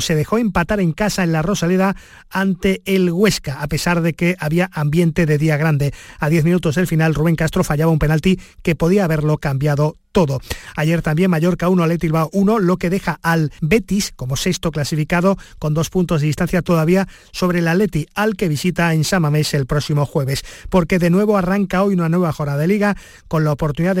Se dejó empatar en casa en la Rosaleda ante el Huesca, a pesar de que había ambiente de día grande. A 10 minutos del final, Rubén Castro fallaba un penalti que podía haberlo cambiado todo. Ayer también Mallorca 1, Athletic Bilbao 1, lo que deja al Betis como sexto clasificado con dos puntos de distancia todavía sobre el Atleti, al que visita en Samamés el próximo jueves. Porque de nuevo arranca hoy una nueva jornada de liga con la oportunidad de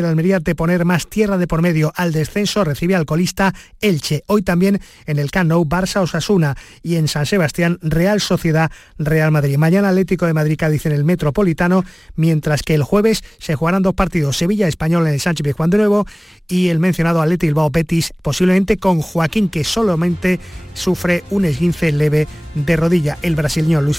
la Almería de poner más tierra de por medio al descenso, recibe al colista Elche. Hoy también en el Camp Nou, Barça Osasuna y en San Sebastián, Real Sociedad Real Madrid. Mañana Atlético de Madrid Cádiz en el Metropolitano, mientras que el jueves se jugarán dos partidos, Sevilla Español en el Sánchez Juan de Nuevo y el mencionado Atlético Bilbao Betis, posiblemente con Joaquín que solamente sufre un esguince leve de rodilla. El brasileño Luis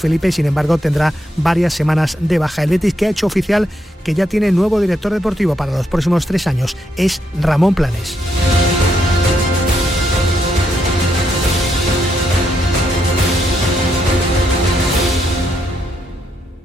Felipe, sin embargo, tendrá varias semanas de baja. El Betis que ha hecho oficial que ya tiene nuevo director deportivo para los próximos tres años es Ramón Planes.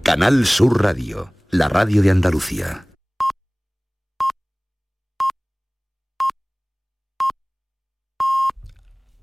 Canal Sur Radio, la radio de Andalucía.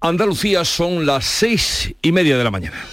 Andalucía son las seis y media de la mañana.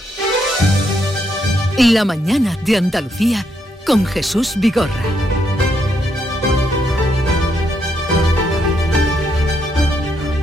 La mañana de Andalucía con Jesús Vigorra.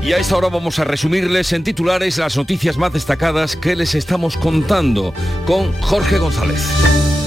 Y a esta hora vamos a resumirles en titulares las noticias más destacadas que les estamos contando con Jorge González.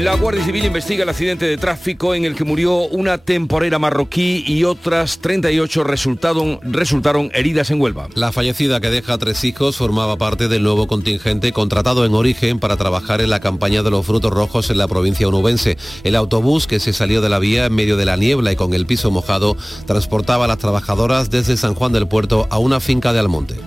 La Guardia Civil investiga el accidente de tráfico en el que murió una temporera marroquí y otras 38 resultaron, resultaron heridas en Huelva. La fallecida que deja tres hijos formaba parte del nuevo contingente contratado en origen para trabajar en la campaña de los frutos rojos en la provincia onubense. El autobús que se salió de la vía en medio de la niebla y con el piso mojado transportaba a las trabajadoras desde San Juan del Puerto a una finca de Almonte.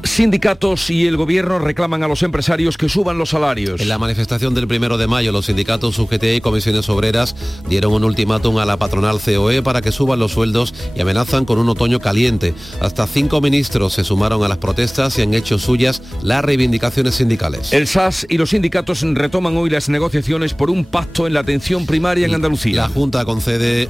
Sindicatos y el gobierno reclaman a los empresarios que suban los salarios. En la manifestación del primero de mayo los sindicatos UGT y comisiones obreras dieron un ultimátum a la patronal COE para que suban los sueldos y amenazan con un otoño caliente. Hasta cinco ministros se sumaron a las protestas y han hecho suyas las reivindicaciones sindicales. El SAS y los sindicatos retoman hoy las negociaciones por un pacto en la atención primaria en Andalucía. La Junta concede,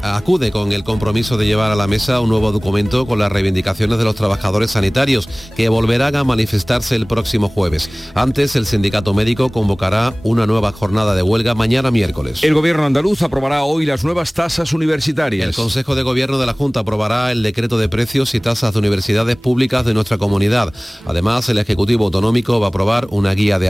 acude con el compromiso de llevar a la mesa un nuevo documento con las reivindicaciones de los trabajadores sanitarios que volverán a manifestarse el próximo jueves. Antes, el sindicato médico convocará una nueva jornada de huelga mañana miércoles. El gobierno andaluz aprobará hoy las nuevas tasas universitarias. El Consejo de Gobierno de la Junta aprobará el decreto de precios y tasas de universidades públicas de nuestra comunidad. Además, el Ejecutivo Autonómico va a aprobar una guía de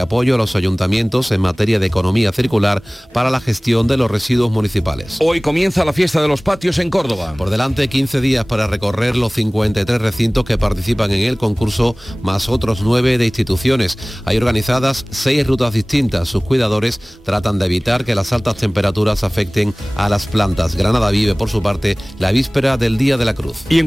apoyo a los ayuntamientos en materia de economía circular para la gestión de los residuos municipales. Hoy comienza la fiesta de los patios en Córdoba. Por delante 15 días para recorrer los 53 recintos que participan en el concurso, más otros 9 de instituciones. Hay organizadas 6 rutas distintas. Sus cuidadores tratan de evitar que las altas temperaturas afecten a las plantas. Granada vive, por su parte, la víspera del Día de la Cruz. ¿Y en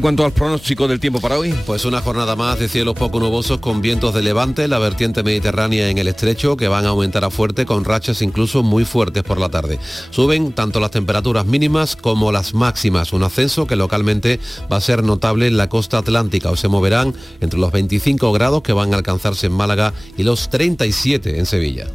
cuanto al pronóstico del tiempo para hoy? Pues una jornada más de cielos poco nubosos con vientos de levante, la vertiente mediterránea en el estrecho, que van a aumentar a fuerte con rachas incluso muy fuertes por la tarde. Suben tanto las temperaturas mínimas como las máximas, un ascenso que localmente va a ser notable en la costa atlántica, o se moverán entre los 25 grados que van a alcanzarse en Málaga y los 37 en Sevilla.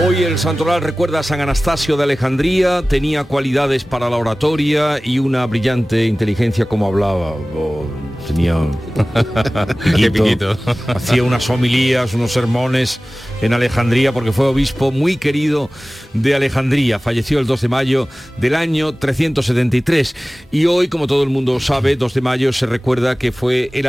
Hoy el santoral recuerda a San Anastasio de Alejandría, tenía cualidades para la oratoria y una brillante inteligencia como hablaba. Oh, tenía piquito. hacía unas homilías, unos sermones en Alejandría porque fue obispo muy querido de Alejandría. Falleció el 2 de mayo del año 373 y hoy, como todo el mundo sabe, 2 de mayo se recuerda que fue el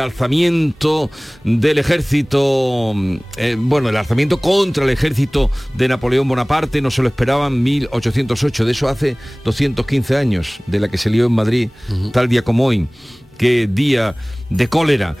alzamiento del ejército, eh, bueno, el alzamiento contra el ejército de Napoleón Bonaparte, no se lo esperaban 1808, de eso hace 215 años, de la que se lió en Madrid, tal día como hoy qué día de cólera.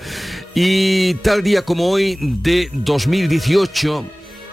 Y tal día como hoy de 2018,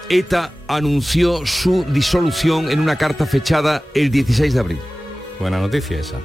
ETA anunció su disolución en una carta fechada el 16 de abril. Buena noticia esa.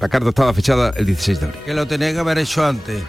La carta estaba fechada el 16 de abril. Que lo tenía que haber hecho antes.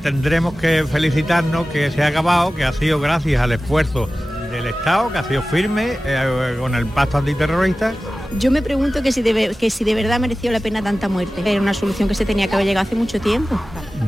Tendremos que felicitarnos que se ha acabado, que ha sido gracias al esfuerzo del Estado, que ha sido firme eh, con el pacto antiterrorista. Yo me pregunto que si, de, que si de verdad mereció la pena tanta muerte. Era una solución que se tenía que haber llegado hace mucho tiempo.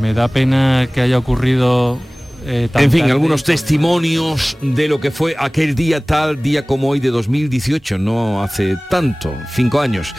Me da pena que haya ocurrido... eh, En fin, tarde. algunos testimonios de lo que fue aquel día tal día como hoy de 2018, no hace tanto, cinco años.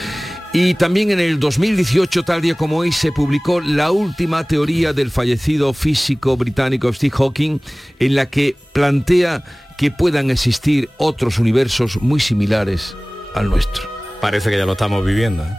Y también en el 2018, tal día como hoy, se publicó la última teoría del fallecido físico británico Steve Hawking, en la que plantea que puedan existir otros universos muy similares al nuestro. Parece que ya lo estamos viviendo. ¿eh?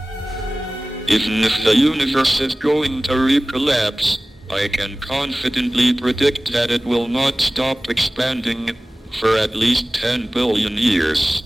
Even if the universe is going to recollapse, I can confidently predict that it will not stop expanding for at least 10 billion years.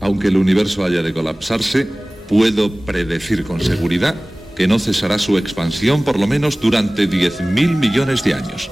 Aunque el universo haya de colapsarse, puedo predecir con seguridad que no cesará su expansión por lo menos durante 10.000 millones de años.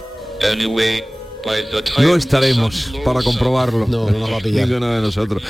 Anyway, No estaremos para comprobarlo. No, no nos va a pillar. Ninguno de nosotros.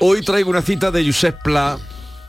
Hoy traigo una cita de Josep Pla.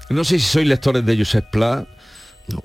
No sé si sois lectores de Josep Pla.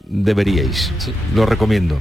Deberíais. Lo recomiendo.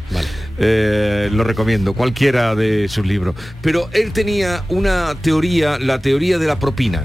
Eh, lo recomiendo. Cualquiera de sus libros. Pero él tenía una teoría, la teoría de la propina.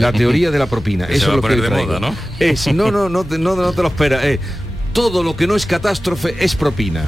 La teoría de la propina. Que se Eso va es lo que de moda, ¿no? Es, no, no, no, te- no, no te lo esperas. eh. todo lo que no es catástrofe es propina.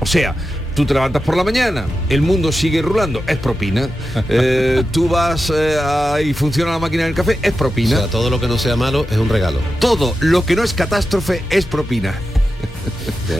O sea, tú te levantas por la mañana, el mundo sigue rulando, es propina. Eh, tú vas eh, a- y funciona la máquina del café, es O propina. sea, todo lo que no sea malo es un regalo. todo lo que no es catástrofe es propina.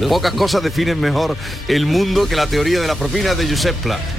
Pocas cosas definen mejor el mundo que la teoría de la propina de Josep.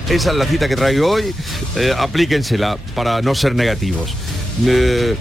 Esa es la cita que traigo hoy. Eh, aplíquensela para no ser negativos. Eh,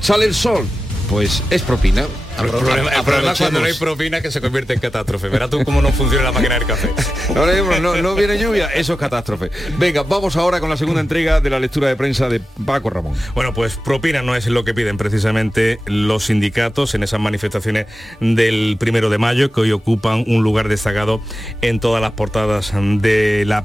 ¿Sale el sol? Pues es propina. El problema, el problema es cuando no hay propina que se convierte en catástrofe. Verás tú cómo no funciona la máquina del café. Mismo no, no viene lluvia, eso es catástrofe. Venga, vamos ahora con la segunda entrega de la lectura de prensa de Paco Ramón. Bueno, pues propina no es lo que piden precisamente los sindicatos en esas manifestaciones del primero de mayo que hoy ocupan un lugar destacado en todas las portadas de la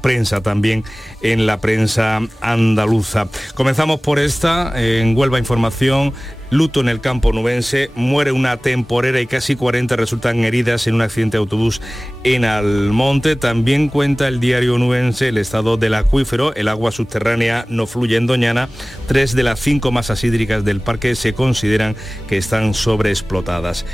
prensa, también en la prensa andaluza. Comenzamos por esta, en Huelva Información. Luto en el campo nubense, muere una temporera y casi 40 resultan heridas en un accidente de autobús en Almonte. También cuenta el diario nubense el estado del acuífero, el agua subterránea no fluye en Doñana. Tres de las cinco masas hídricas del parque se consideran que están sobreexplotadas.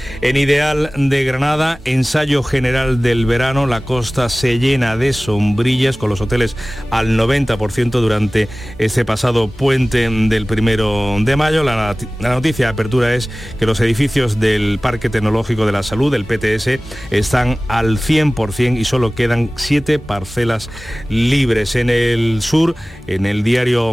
En Ideal de Granada, ensayo general del verano, la costa se llena de sombrillas con los hoteles al 90% durante este pasado puente del primero de mayo. La, noti- la noticia de apertura es que los edificios del Parque Tecnológico de la Salud, el PTS, están al 100% y solo quedan siete parcelas libres. En el sur, en el diario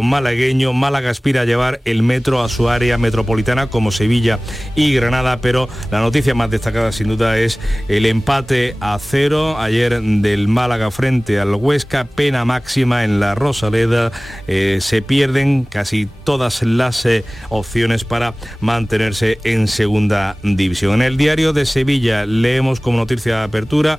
malagueño, Málaga aspira a llevar el metro a su área metropolitana como Sevilla y Granada, pero la noticia más destacada sin duda es el empate a cero ayer del Málaga frente al Huesca, pena máxima en la Rosaleda, Eh, se pierden casi todas las eh, opciones para mantenerse en segunda En el diario de Sevilla leemos como noticia de apertura,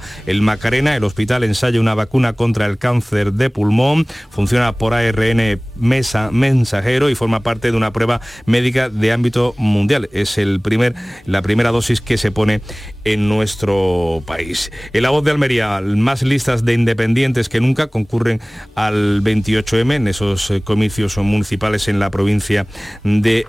el Macarena, el hospital ensaya una vacuna contra el cáncer de pulmón, funciona por ARN mesa, mensajero y forma parte de una prueba médica de ámbito mundial. Es el primer, la primera dosis que se pone en nuestro país. En la voz de Almería, más listas de independientes que nunca concurren al 28M en esos eh, comicios municipales en la provincia de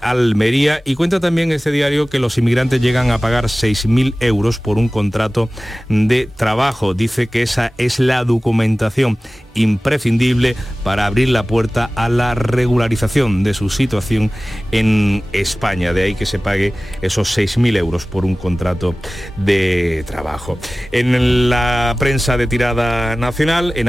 Almería y cuenta también este diario que los inmigrantes llegan a pagar 6.000 euros por un contrato de trabajo. Dice que esa es la documentación imprescindible para abrir la puerta a la regularización de su situación en España. De ahí que se pague esos 6.000 euros por un contrato de trabajo. En la prensa de tirada nacional, en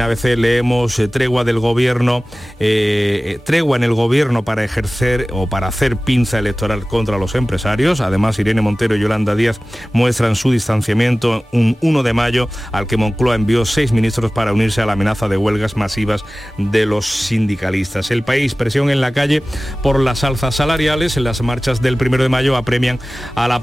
ABC leemos eh, tregua del gobierno, eh, eh, tregua en el gobierno para ejercer o para hacer pinza electoral contra los empresarios. Además, Irene Montero y Yolanda Díaz muestran su distanciamiento un 1 de mayo al que Moncloa envió seis ministros para unirse a la amenaza de masivas de los sindicalistas. El país, presión en la calle por las alzas salariales. En las marchas del primero de mayo apremian a la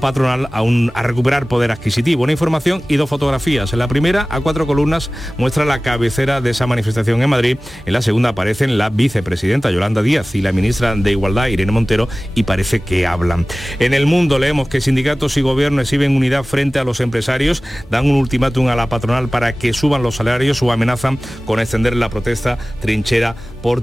patronal a, un- a recuperar poder adquisitivo. Una información y dos fotografías. En la primera, a cuatro columnas, muestra la cabecera de esa manifestación en Madrid. En la segunda aparecen la vicepresidenta Yolanda Díaz y la ministra de Igualdad Irene Montero y parece que hablan. En el mundo leemos que sindicatos y gobierno exhiben unidad frente a los empresarios, dan un ultimátum a la patronal para que suban los salarios o amenazan con extender la protesta trinchera por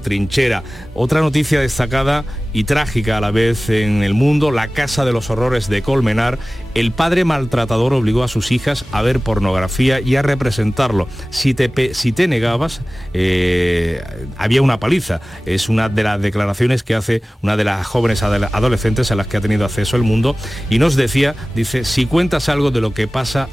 trinchera. Otra noticia destacada y trágica a la vez en el mundo, la Casa de los Horrores de Colmenar, el padre maltratador obligó a sus hijas a ver pornografía y a representarlo. Si te, si te negabas, eh, había una paliza. Es una de las declaraciones que hace una de las jóvenes adole- adolescentes a las que ha tenido acceso el mundo y nos decía, dice, si cuentas algo de lo que pasa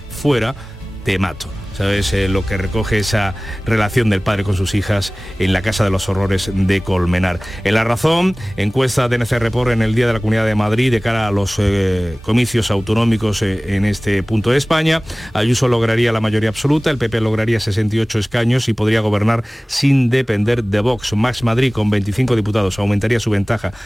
fuera, te mato. ¿Sabes? Eh, lo que recoge esa relación del padre con sus hijas en la Casa de los Horrores de Colmenar. En La Razón, encuesta de NC Report en el Día de la Comunidad de Madrid de cara a los eh, comicios autonómicos eh, en este punto de España. Ayuso lograría la mayoría absoluta, el PP lograría 68 escaños y podría gobernar sin depender de Vox. Max Madrid con 25 diputados aumentaría su ventaja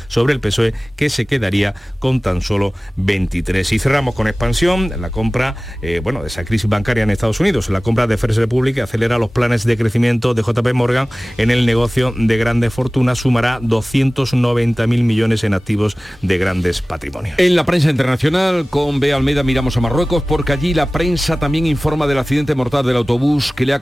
sobre el PSOE que se quedaría con tan solo 23. Y cerramos con expansión, la compra bueno, de esa crisis bancaria en Estados Unidos. La compra de First Republic acelera los planes de crecimiento de JP Morgan en el negocio de grandes fortunas, sumará 290.000 millones en activos de grandes patrimonios. En la prensa internacional, con B. Almeida miramos a Marruecos porque allí la prensa también informa del accidente mortal del autobús que le ha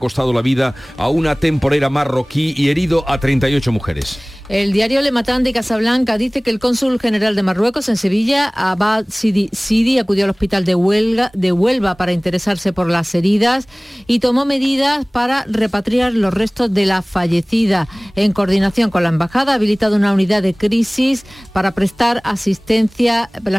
costado la vida a una temporera marroquí y herido a 38 mujeres. El diario Le Matin de Casablanca dice que el cónsul general de Marruecos en Sevilla, Abad Sidi, Sidi acudió al hospital de, Huelga, de Huelva para interesarse por las heridas y tomó medidas para repatriar los restos de la fallecida. En coordinación con la embajada ha habilitado una unidad de crisis para prestar asistencia, la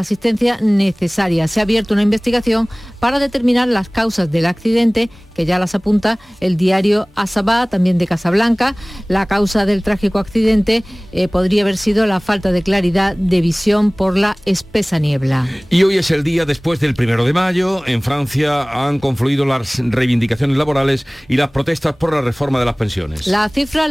asistencia necesaria. Se ha abierto una investigación para determinar las causas del accidente que ya las apunta el diario Asabá, también de Casablanca. La causa del trágico accidente eh, podría haber sido la falta de claridad de visión por la espesa niebla. Y hoy es el día después del primero de mayo. En Francia han confluido las reivindicaciones laborales y las protestas por la reforma de las pensiones. Las cifras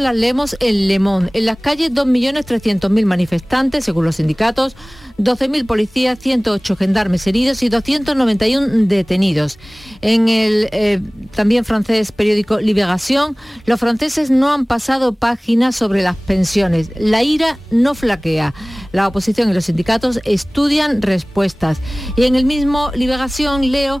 las leemos en Le Monde. En las calles 2.300.000 manifestantes, según los sindicatos, 12.000 policías, 108 gendarmes heridos y 291 detenidos. En el eh, también francés periódico Libération, los franceses no han pasado páginas sobre las pensiones. La ira no flaquea. La oposición y los sindicatos estudian respuestas. Y en el mismo Liberación leo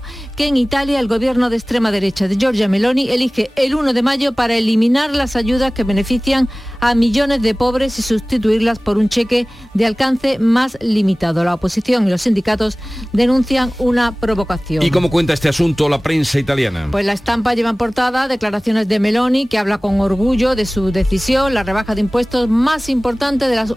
que en Italia el gobierno de extrema derecha de Giorgia Meloni elige el 1 de mayo para eliminar las ayudas que benefician a millones de pobres y sustituirlas por un cheque de alcance más limitado. La oposición y los sindicatos denuncian una provocación. ¿Y cómo cuenta este asunto la prensa italiana? Pues la estampa lleva en portada declaraciones de Meloni que habla con orgullo de su decisión, la rebaja de impuestos más importante de las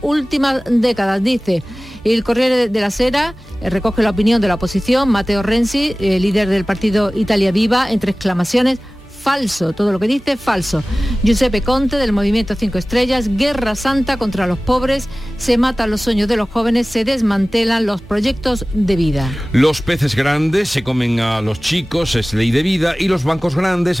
últimas décadas dice. El Corriere de la Sera eh, recoge la opinión de la oposición, Matteo Renzi, eh, líder del partido Italia Viva, entre exclamaciones, falso, todo lo que dice falso. Giuseppe Conte del Movimiento 5 Estrellas, guerra santa contra los pobres, se matan los sueños de los jóvenes, se desmantelan los proyectos de vida. Los peces grandes se comen a los chicos, es ley de vida, y los bancos grandes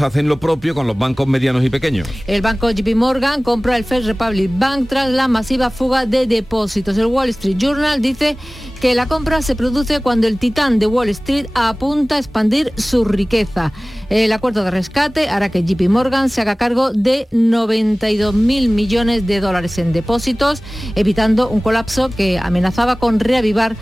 hacen lo propio con los bancos medianos y pequeños. El banco JP Morgan compra el First Republic Bank tras la masiva fuga de depósitos. El Wall Street Journal dice que la compra se produce cuando el titán de Wall Street apunta a expandir su riqueza. El acuerdo de rescate hará que JP Morgan se haga cargo de 92 mil millones de dólares en depósitos, evitando un colapso que amenazaba con reavivar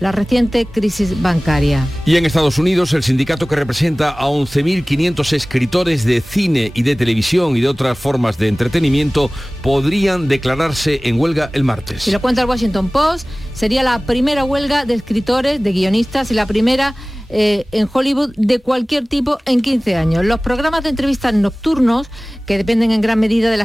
la reciente crisis bancaria. Y en Estados Unidos, el sindicato que representa a 11.500 escritores de cine y de televisión y de otras formas de entretenimiento podrían declararse en huelga el martes. Si lo cuenta el Washington Post, sería la primera huelga de escritores, de guionistas y la primera eh, en Hollywood de cualquier tipo en 15 años. Los programas de entrevistas nocturnos, que dependen en gran medida de la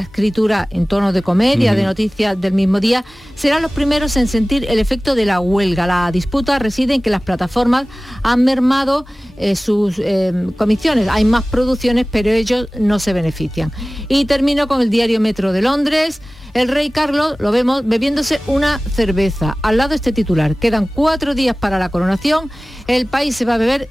escritura en tono de comedia, de noticias del mismo día, serán los primeros en sentir el efecto de la huelga. La disputa reside en que las plataformas han mermado eh, sus eh, comisiones. Hay más producciones, pero ellos no se benefician. Y termino con el diario Metro de Londres. El rey Carlos lo vemos bebiéndose una cerveza. Al lado este titular. Quedan cuatro días para la coronación. El país se va a beber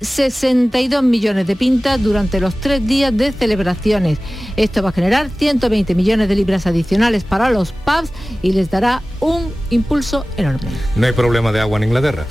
62 millones de pintas durante los tres días de celebraciones. Esto va a generar 120 millones de libras adicionales para los pubs y les dará un impulso enorme. No hay problema de agua en Inglaterra.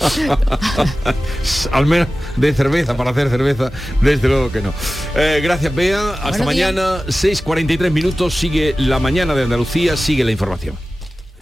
Al menos de cerveza, para hacer cerveza, desde luego que no. Eh, gracias, Bea. Hasta mañana, 6.43 minutos. Sigue la mañana de Andalucía, sigue la información.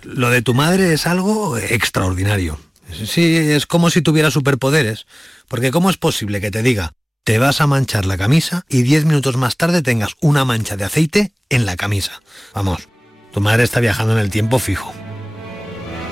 Lo de tu madre es algo extraordinario. Sí, es como si tuviera superpoderes. Porque ¿cómo es posible que te diga, te vas a manchar la camisa y 10 minutos más tarde tengas una mancha de aceite en la camisa? Vamos, tu madre está viajando en el tiempo fijo.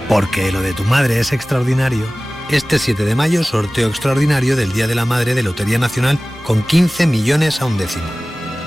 Porque lo de tu madre es extraordinario. Este 7 de mayo, sorteo extraordinario del Día de la Madre de Lotería Nacional con 15 millones a un décimo.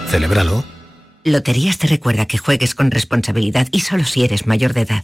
Celébralo. Loterías te recuerda que juegues con responsabilidad y solo si eres mayor de edad.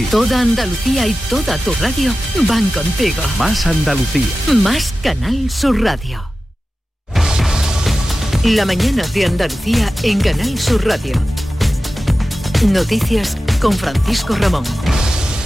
Toda Andalucía y toda tu radio van contigo. Más Andalucía. Más Canal Sur Radio. La mañana de Andalucía en Canal Sur Radio. Noticias con Francisco Ramón.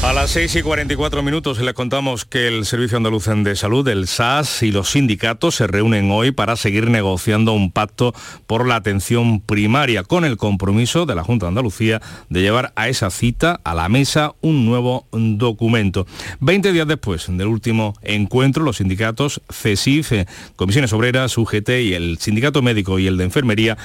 A las 6 y 44 minutos les contamos que el Servicio Andaluz de Salud, el SAS y los sindicatos se reúnen hoy para seguir negociando un pacto por la atención primaria con el compromiso de la Junta de Andalucía de llevar a esa cita a la mesa un nuevo documento. Veinte días después del último encuentro, los sindicatos CESIF, Comisiones Obreras, UGT y el Sindicato Médico y el de Enfermería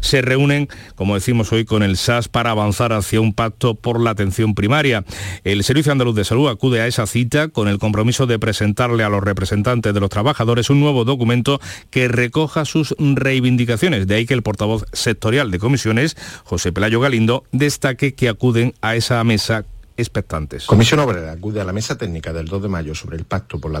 se reúnen, como decimos hoy, con el SAS para avanzar hacia un pacto por la atención primaria. El Servicio Andaluz de Salud acude a esa cita con el compromiso de presentarle a los representantes de los trabajadores un nuevo documento que recoja sus reivindicaciones. De ahí que el portavoz sectorial de comisiones, José Pelayo Galindo, destaque que acuden a esa mesa expectantes. Comisión Obrera acude a la mesa técnica del 2 de mayo sobre el pacto por la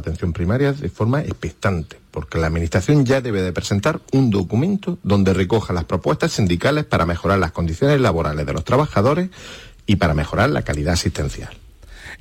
atención primaria de forma expectante, porque la Administración ya debe de presentar un documento donde recoja las propuestas sindicales para mejorar las condiciones laborales de los trabajadores y para mejorar la calidad asistencial.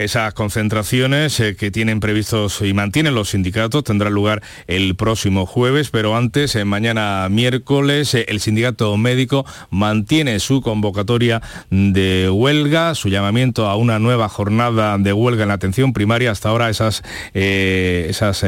Esas concentraciones eh, que tienen previstos y mantienen los sindicatos tendrán lugar el próximo jueves, pero antes, eh, mañana miércoles, eh, el sindicato médico mantiene su convocatoria de huelga, su llamamiento a una nueva jornada de huelga en la atención primaria. Hasta ahora esas, esas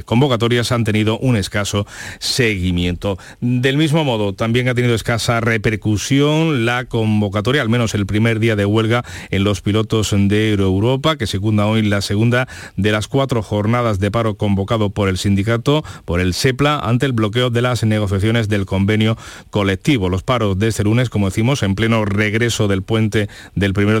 convocatorias han tenido un escaso seguimiento. Del mismo modo, también ha tenido escasa repercusión la convocatoria, al menos el primer día de huelga en los pilotos de Euro Europa, que secunda hoy la segunda de las cuatro jornadas de paro convocado por el sindicato, por el SEPLA, ante el bloqueo de las negociaciones del convenio colectivo. Los paros de este lunes, como decimos, en pleno regreso del puente del primero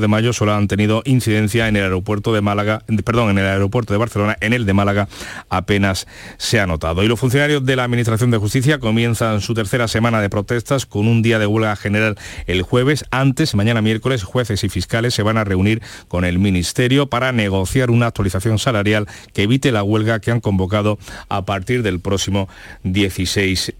de mayo, solo han tenido incidencia en el aeropuerto de Málaga, perdón, en el aeropuerto de Barcelona, en el de Málaga apenas se ha notado. Y los funcionarios de la Administración de Justicia comienzan su tercera semana de protestas con un día de huelga general el jueves. Antes, mañana miércoles, jueces y fiscales se van a reunir con el Ministerio para negociar una actualización salarial que evite la huelga que han convocado a partir del próximo 16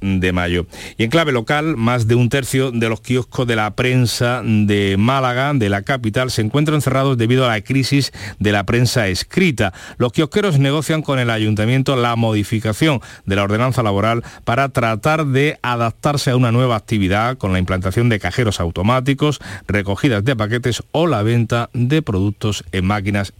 de mayo. Y en clave local, más de un tercio de los kioscos de la prensa de Málaga, de la capital, se encuentran cerrados debido a la crisis de la prensa escrita. Los kiosqueros negocian con el ayuntamiento la modificación de la ordenanza laboral para tratar de adaptarse a una nueva actividad con la implantación de cajeros automáticos, recogidas de paquetes o la venta de productos máquinas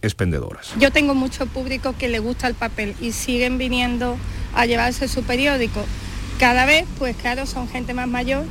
expendedoras. Yo tengo mucho público que le gusta el papel y siguen viniendo a llevarse su periódico. Cada vez, pues claro, son gente más mayor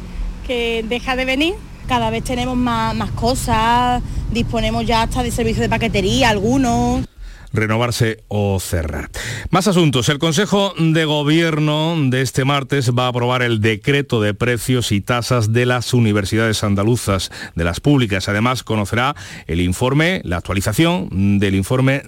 que deja de venir. Cada vez tenemos más, más cosas, disponemos ya hasta de servicio de paquetería algunos renovarse o cerrar. Más asuntos. El Consejo de Gobierno de este martes va a aprobar el decreto de precios y tasas de las universidades andaluzas, de las públicas. Además, conocerá el informe, la actualización del informe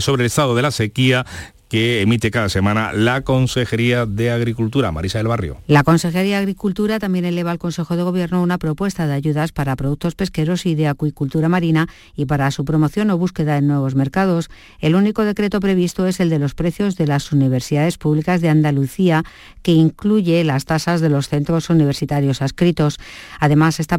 sobre el estado de la sequía que emite cada semana la Consejería de Agricultura. Marisa del Barrio. La Consejería de Agricultura también eleva al Consejo de Gobierno una propuesta de ayudas para productos pesqueros y de acuicultura marina y para su promoción o búsqueda en nuevos mercados. El único decreto previsto es el de los precios de las universidades públicas de Andalucía, que incluye las tasas de los centros universitarios adscritos. Además, está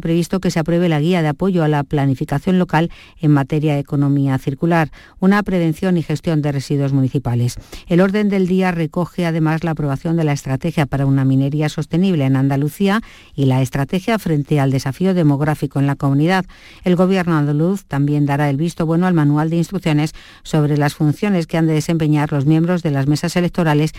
previsto que se apruebe la guía de apoyo a la planificación local en materia de economía circular, una prevención y gestión de residuos municipales. El orden del día recoge además la aprobación de la estrategia para una minería sostenible en Andalucía y la estrategia frente al desafío demográfico en la comunidad. El Gobierno andaluz también dará el visto bueno al manual de instrucciones sobre las funciones que han de desempeñar los miembros de las mesas electorales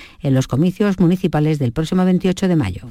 en los comicios municipales del próximo 28 de mayo.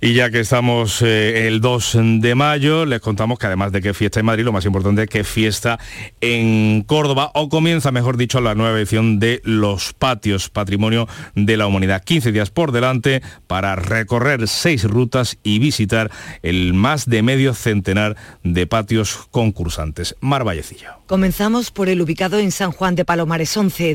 Y ya que estamos eh, el 2 de mayo, les contamos que además de que fiesta en Madrid, lo más importante es que fiesta en Córdoba, o comienza, mejor dicho, la nueva edición de Los Patios, Patrimonio de la Humanidad. 15 días por delante para recorrer seis rutas y visitar el más de medio centenar de patios concursantes. Mar Vallecillo. Comenzamos por el ubicado en San Juan de Palomares 11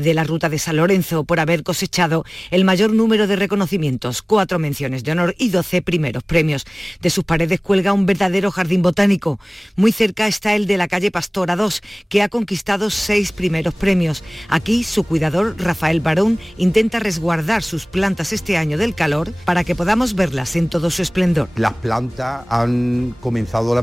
de la ruta de San Lorenzo por haber cosechado el mayor número de reconocimientos, cuatro menciones de honor y 12 primeros premios. De sus paredes cuelga un verdadero jardín botánico. Muy cerca está el de la calle Pastora 2, que ha conquistado seis primeros premios. Aquí su cuidador, Rafael Barón, intenta resguardar sus plantas este año del calor para que podamos verlas en todo su esplendor. Las plantas han comenzado la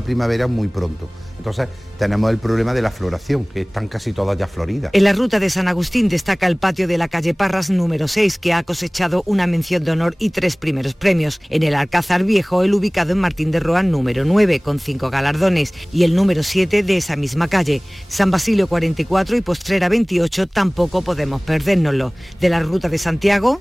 primavera muy pronto. Entonces, tenemos el problema de la floración, que están casi todas ya floridas. En la ruta de San Agustín destaca el patio de la calle Parras número 6, que ha cosechado una mención de honor y tres primeros premios. En el Alcázar Viejo, el ubicado en Martín de Roa número 9, con cinco galardones, y el número 7 de esa misma calle. San Basilio 44 y Postrera 28 tampoco podemos perdérnoslo. De la ruta de Santiago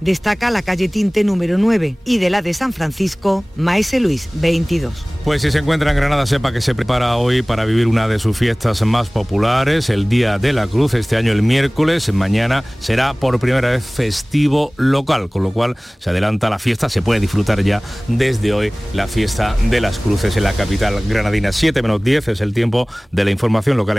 destaca la calle Tinte número 9 y de la de San Francisco, Maese Luis 22. Pues si se encuentra en Granada, sepa que se prepara hoy para vivir una de sus fiestas más populares, el Día de la Cruz, este año el miércoles, mañana será por primera vez festivo local, con lo cual se adelanta la fiesta, se puede disfrutar ya desde hoy la fiesta de las cruces en la capital granadina. 7 menos 10 es el tiempo de la información local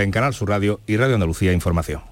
en Canal Sur Radio y Radio Andalucía Información.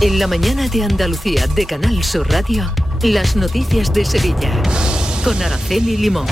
En la mañana de Andalucía de Canal Sur Radio, las noticias de Sevilla con Araceli Limón.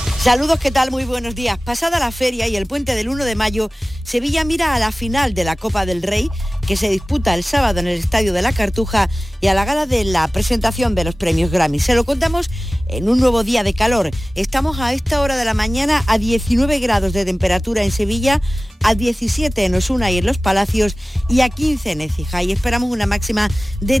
Saludos, ¿qué tal? Muy buenos días. Pasada la feria y el puente del 1 de mayo, Sevilla mira a la final de la Copa del Rey, que se disputa el sábado en el Estadio de la Cartuja, y a la gala de la presentación de los premios Grammy. Se lo contamos en un nuevo día de calor. Estamos a esta hora de la mañana a 19 grados de temperatura en Sevilla, a 17 en Osuna y en Los Palacios y a 15 en Ecija. Y esperamos una máxima de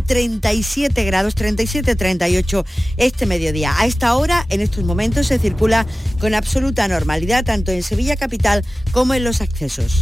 37 grados, 37-38 este mediodía. A esta hora, en estos momentos, se circula con absoluta normalidad tanto en Sevilla Capital como en los accesos.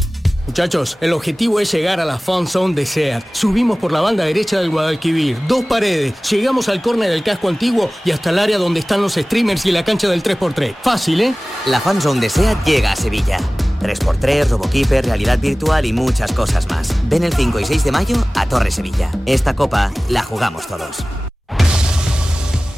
Muchachos, el objetivo es llegar a la Fan Zone de SEAT. Subimos por la banda derecha del Guadalquivir, dos paredes, llegamos al córner del casco antiguo y hasta el área donde están los streamers y la cancha del 3x3. Fácil, ¿eh? La Fan Zone de SEAT llega a Sevilla. 3x3, RoboKeeper, realidad virtual y muchas cosas más. Ven el 5 y 6 de mayo a Torre Sevilla. Esta copa la jugamos todos.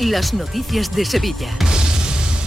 Las noticias de Sevilla.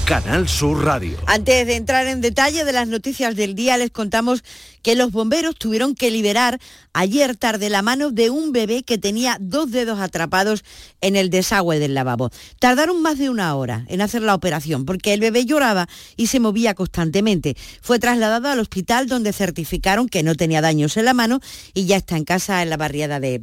Canal Sur Radio. Antes de entrar en detalle de las noticias del día, les contamos que los bomberos tuvieron que liberar ayer tarde la mano de un bebé que tenía dos dedos atrapados en el desagüe del lavabo. Tardaron más de una hora en hacer la operación porque el bebé lloraba y se movía constantemente. Fue trasladado al hospital donde certificaron que no tenía daños en la mano y ya está en casa en la barriada de,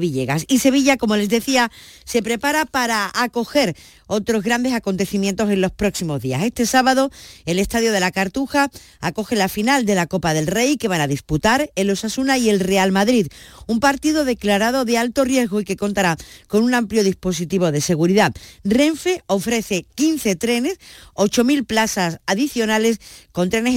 Villegas. Y Sevilla, como les decía, se prepara para acoger otros grandes acontecimientos en los próximos días. Este sábado, el Estadio de la Cartuja acoge la final de la Copa del Rey que van a disputar el Osasuna y el Real Madrid, un partido declarado de alto riesgo y que contará con un amplio dispositivo de seguridad. Renfe ofrece 15 trenes, 8.000 plazas adicionales con trenes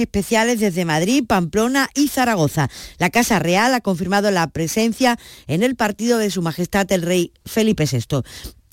especiales desde Madrid, Pamplona y Zaragoza. La Casa Real ha confirmado la presencia en el partido de Su Majestad el Rey Felipe VI.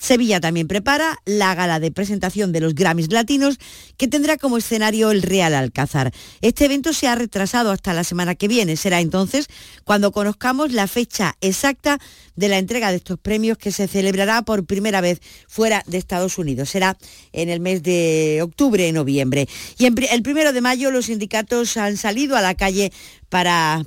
Sevilla también prepara la gala de presentación de los Grammys Latinos que tendrá como escenario el Real Alcázar. Este evento se ha retrasado hasta la semana que viene. Será entonces cuando conozcamos la fecha exacta de la entrega de estos premios que se celebrará por primera vez fuera de Estados Unidos. Será en el mes de octubre noviembre. Y el primero de mayo los sindicatos han salido a la calle para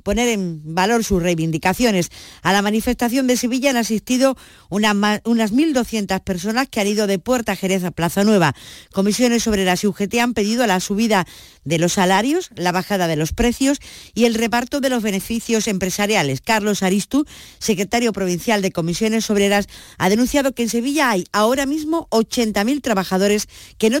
poner en valor sus reivindicaciones. A la manifestación de Sevilla han asistido unas, unas 1.200 personas que han ido de Puerta Jerez a Plaza Nueva. Comisiones Obreras y UGT han pedido la subida de los salarios, la bajada de los precios y el reparto de los beneficios empresariales. Carlos Aristu, secretario provincial de Comisiones Obreras, ha denunciado que en Sevilla hay ahora mismo 80.000 trabajadores que no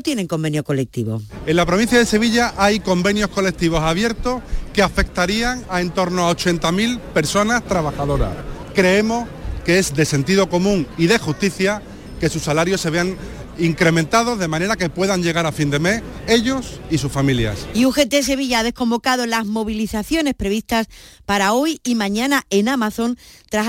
tienen convenio colectivo. En la provincia de Sevilla hay convenios colectivos abiertos que afectarían a en torno a 80.000 personas trabajadoras. Creemos que es de sentido común y de justicia que sus salarios se vean incrementados de manera que puedan llegar a fin de mes ellos y sus familias. Y UGT Sevilla ha desconvocado las movilizaciones previstas para hoy y mañana en Amazon tras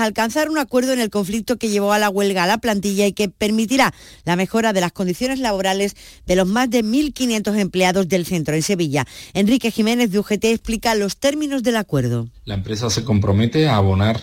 alcanzar un acuerdo en el conflicto que llevó a la huelga a la plantilla y que permitirá la mejora de las condiciones laborales de los más de 1.500 empleados del centro en Sevilla. Enrique Jiménez de UGT explica los términos del acuerdo. La empresa se compromete a abonar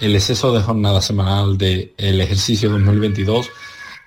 el exceso de jornada semanal del ejercicio 2022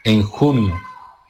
en junio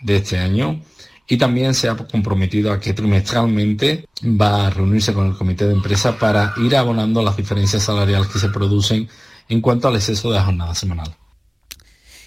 de este año y también se ha comprometido a que trimestralmente va a reunirse con el comité de empresa para ir abonando las diferencias salariales que se producen en cuanto al exceso de la jornada semanal.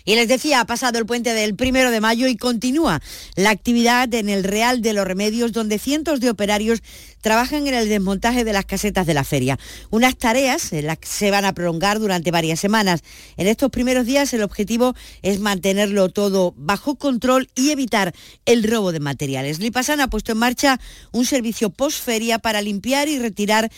Y les decía, ha pasado el puente del primero de mayo y continúa la actividad en el Real de los Remedios, donde cientos de operarios trabajan en el desmontaje de las casetas de la feria. Unas tareas en las que se van a prolongar durante varias semanas. En estos primeros días el objetivo es mantenerlo todo bajo control y evitar el robo de materiales. Lipasan ha puesto en marcha un servicio postferia para limpiar y retirar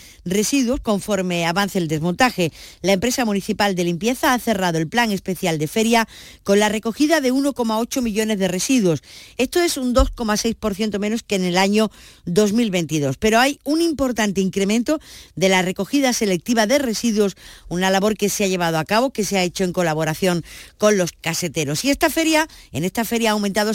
residuos conforme avance el desmontaje. La empresa municipal de limpieza ha cerrado el plan especial de feria con la recogida de 1,8 millones de residuos. Esto es un 2,6% menos que en el año 2022. Pero hay un importante incremento de la recogida selectiva de residuos, una labor que se ha llevado a cabo, que se ha hecho en colaboración con los caseteros. Y esta feria, en esta feria ha aumentado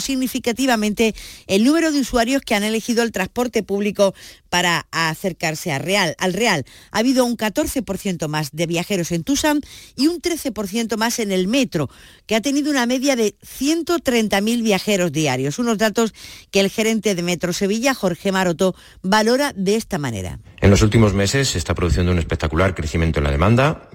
significativamente el número de usuarios que han elegido el transporte público para acercarse a Real, al Real. Ha habido un 14% más de viajeros en Tusam y un 13% más en el metro, que ha tenido una media de 130.000 viajeros diarios. Unos datos que el gerente de Metro Sevilla, Jorge Maroto, valora de esta manera. En los últimos meses se está produciendo un espectacular crecimiento en la demanda,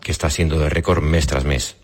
que está siendo de récord mes tras mes.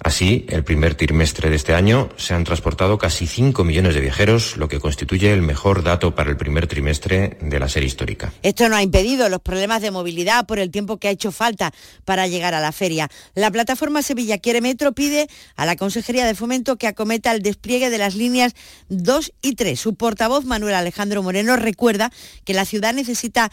Así, el primer trimestre de este año se han transportado casi 5 millones de viajeros, lo que constituye el mejor dato para el primer trimestre de la serie histórica. Esto no ha impedido los problemas de movilidad por el tiempo que ha hecho falta para llegar a la feria. La plataforma Sevilla Quiere Metro pide a la Consejería de Fomento que acometa el despliegue de las líneas 2 y 3. Su portavoz, Manuel Alejandro Moreno, recuerda que la ciudad necesita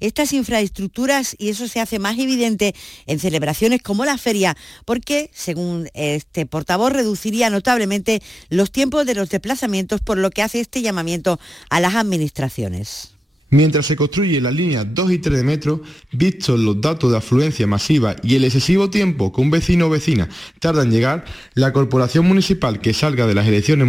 estas infraestructuras y eso se hace más evidente en celebraciones como la feria, porque, según este portavoz reduciría notablemente los tiempos de los desplazamientos, por lo que hace este llamamiento a las administraciones. Mientras se construye la línea 2 y 3 de metro, vistos los datos de afluencia masiva y el excesivo tiempo que un vecino o vecina tarda en llegar, la corporación municipal que salga de las elecciones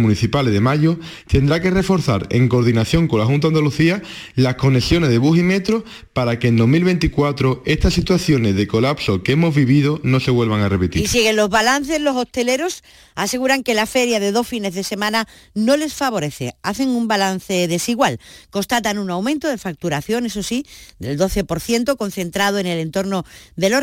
municipales de mayo tendrá que reforzar en coordinación con la Junta de Andalucía las conexiones de bus y metro para que en 2024 estas situaciones de colapso que hemos vivido no se vuelvan a repetir. Y siguen los balances, los hosteleros aseguran que la feria de dos fines de semana no les favorece, hacen un balance desigual, constatan un aumento facturación, eso sí, del 12%, concentrado en el entorno de los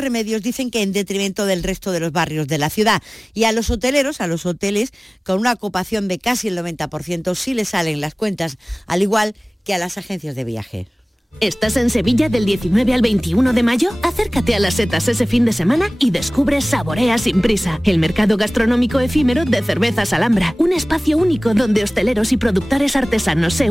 remedios, dicen que en detrimento del resto de los barrios de la ciudad. Y a los hoteleros, a los hoteles, con una ocupación de casi el 90%, sí les salen las cuentas, al igual que a las agencias de viaje. ¿Estás en Sevilla del 19 al 21 de mayo? Acércate a las setas ese fin de semana y descubre Saborea sin prisa, el mercado gastronómico efímero de cervezas Alhambra, un espacio único donde hosteleros y productores artesanos se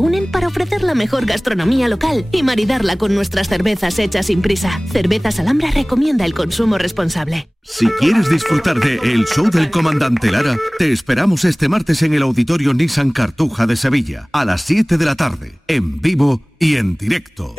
unen para ofrecer la mejor gastronomía local y maridarla con nuestras cervezas hechas sin prisa. Cervezas Alhambra recomienda el consumo responsable. Si quieres disfrutar de El Show del Comandante Lara, te esperamos este martes en el Auditorio Nissan Cartuja de Sevilla, a las 7 de la tarde, en vivo y en directo.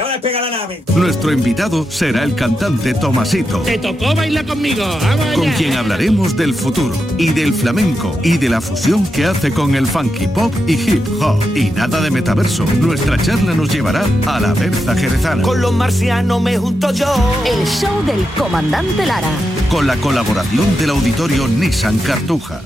Nuestro invitado será el cantante Tomasito, Te tocó bailar conmigo. Vamos con quien hablaremos del futuro y del flamenco y de la fusión que hace con el funky pop y hip hop. Y nada de metaverso. Nuestra charla nos llevará a la Berza Jerezana. Con los marcianos me junto yo. El show del comandante Lara. Con la colaboración del Auditorio Nissan Cartuja.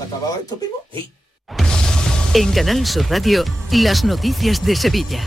En Canal Sur Radio, las noticias de Sevilla.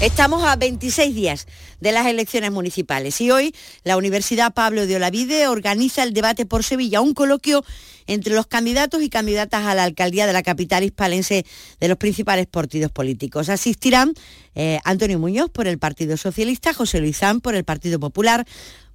Estamos a 26 días de las elecciones municipales y hoy la Universidad Pablo de Olavide organiza el debate por Sevilla, un coloquio entre los candidatos y candidatas a la alcaldía de la capital hispalense de los principales partidos políticos. Asistirán eh, Antonio Muñoz por el Partido Socialista, José Luisán por el Partido Popular,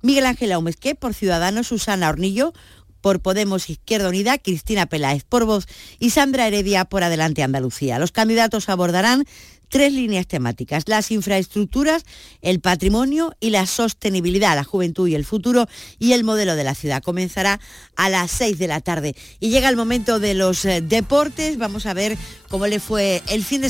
Miguel Ángel Aumesqué por Ciudadanos, Susana Hornillo por Podemos Izquierda Unida, Cristina Peláez por Voz y Sandra Heredia por Adelante Andalucía. Los candidatos abordarán tres líneas temáticas, las infraestructuras, el patrimonio y la sostenibilidad, la juventud y el futuro y el modelo de la ciudad. Comenzará a las 6 de la tarde y llega el momento de los eh, deportes. Vamos a ver cómo le fue el fin de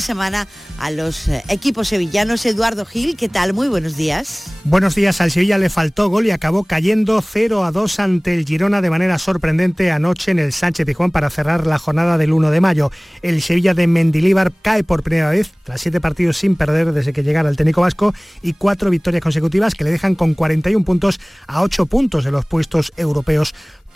semana a los eh, equipos sevillanos. Eduardo Gil, ¿qué tal? Muy buenos días. Buenos días, al Sevilla le faltó gol y acabó cayendo 0 a 2 ante el Girona de manera sorprendente anoche en el Sánchez Juan para cerrar la jornada del 1 de mayo. El Sevilla de Mendilíbar cae por primera vez tras siete partidos sin perder desde que llegara el técnico vasco y cuatro victorias consecutivas que le dejan con 41 puntos a 8 puntos de los puestos europeos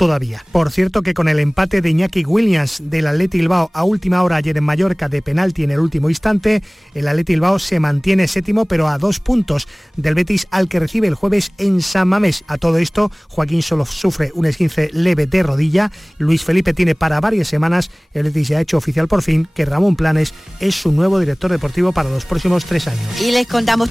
todavía. Por cierto que con el empate de Iñaki Williams del Atleti Bilbao a última hora ayer en Mallorca de penalti en el último instante, el Atleti Bilbao se mantiene séptimo pero a dos puntos del Betis al que recibe el jueves en San Mamés. A todo esto, Joaquín solo sufre un esguince leve de rodilla. Luis Felipe tiene para varias semanas. El Betis ya ha hecho oficial por fin que Ramón Planes es su nuevo director deportivo para los próximos tres años. Y les contamos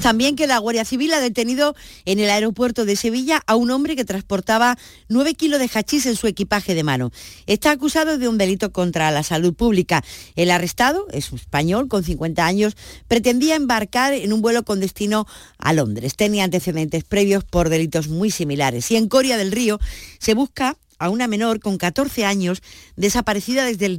también que la Guardia Civil ha detenido en el aeropuerto de Sevilla a un hombre que transportaba 9 kilos de hachís en su equipaje de mano. Está acusado de un delito contra la salud pública. El arrestado es un español con 50 años, pretendía embarcar en un vuelo con destino a Londres. Tenía antecedentes previos por delitos muy similares. Y en Coria del Río se busca a una menor con 14 años desaparecida desde el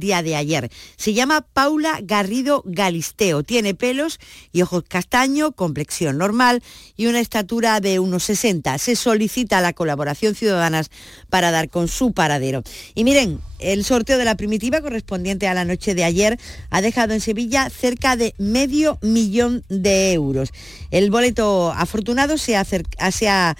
día de ayer. Se llama Paula Garrido Galisteo. Tiene pelos y ojos castaño, complexión normal y una estatura de unos 60. Se solicita la colaboración ciudadanas para dar con su paradero. Y miren, el sorteo de la primitiva correspondiente a la noche de ayer ha dejado en Sevilla cerca de medio millón de euros. El boleto afortunado se ha,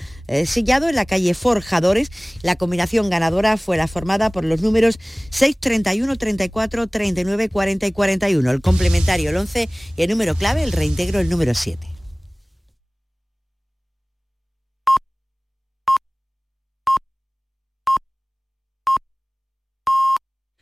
eh, sellado en la calle Forjadores. La combinación ganadora fue la formada por los números 6, 31, 34, 39, 40 y 41. El complementario el 11 y el número clave, el reintegro, el número 7.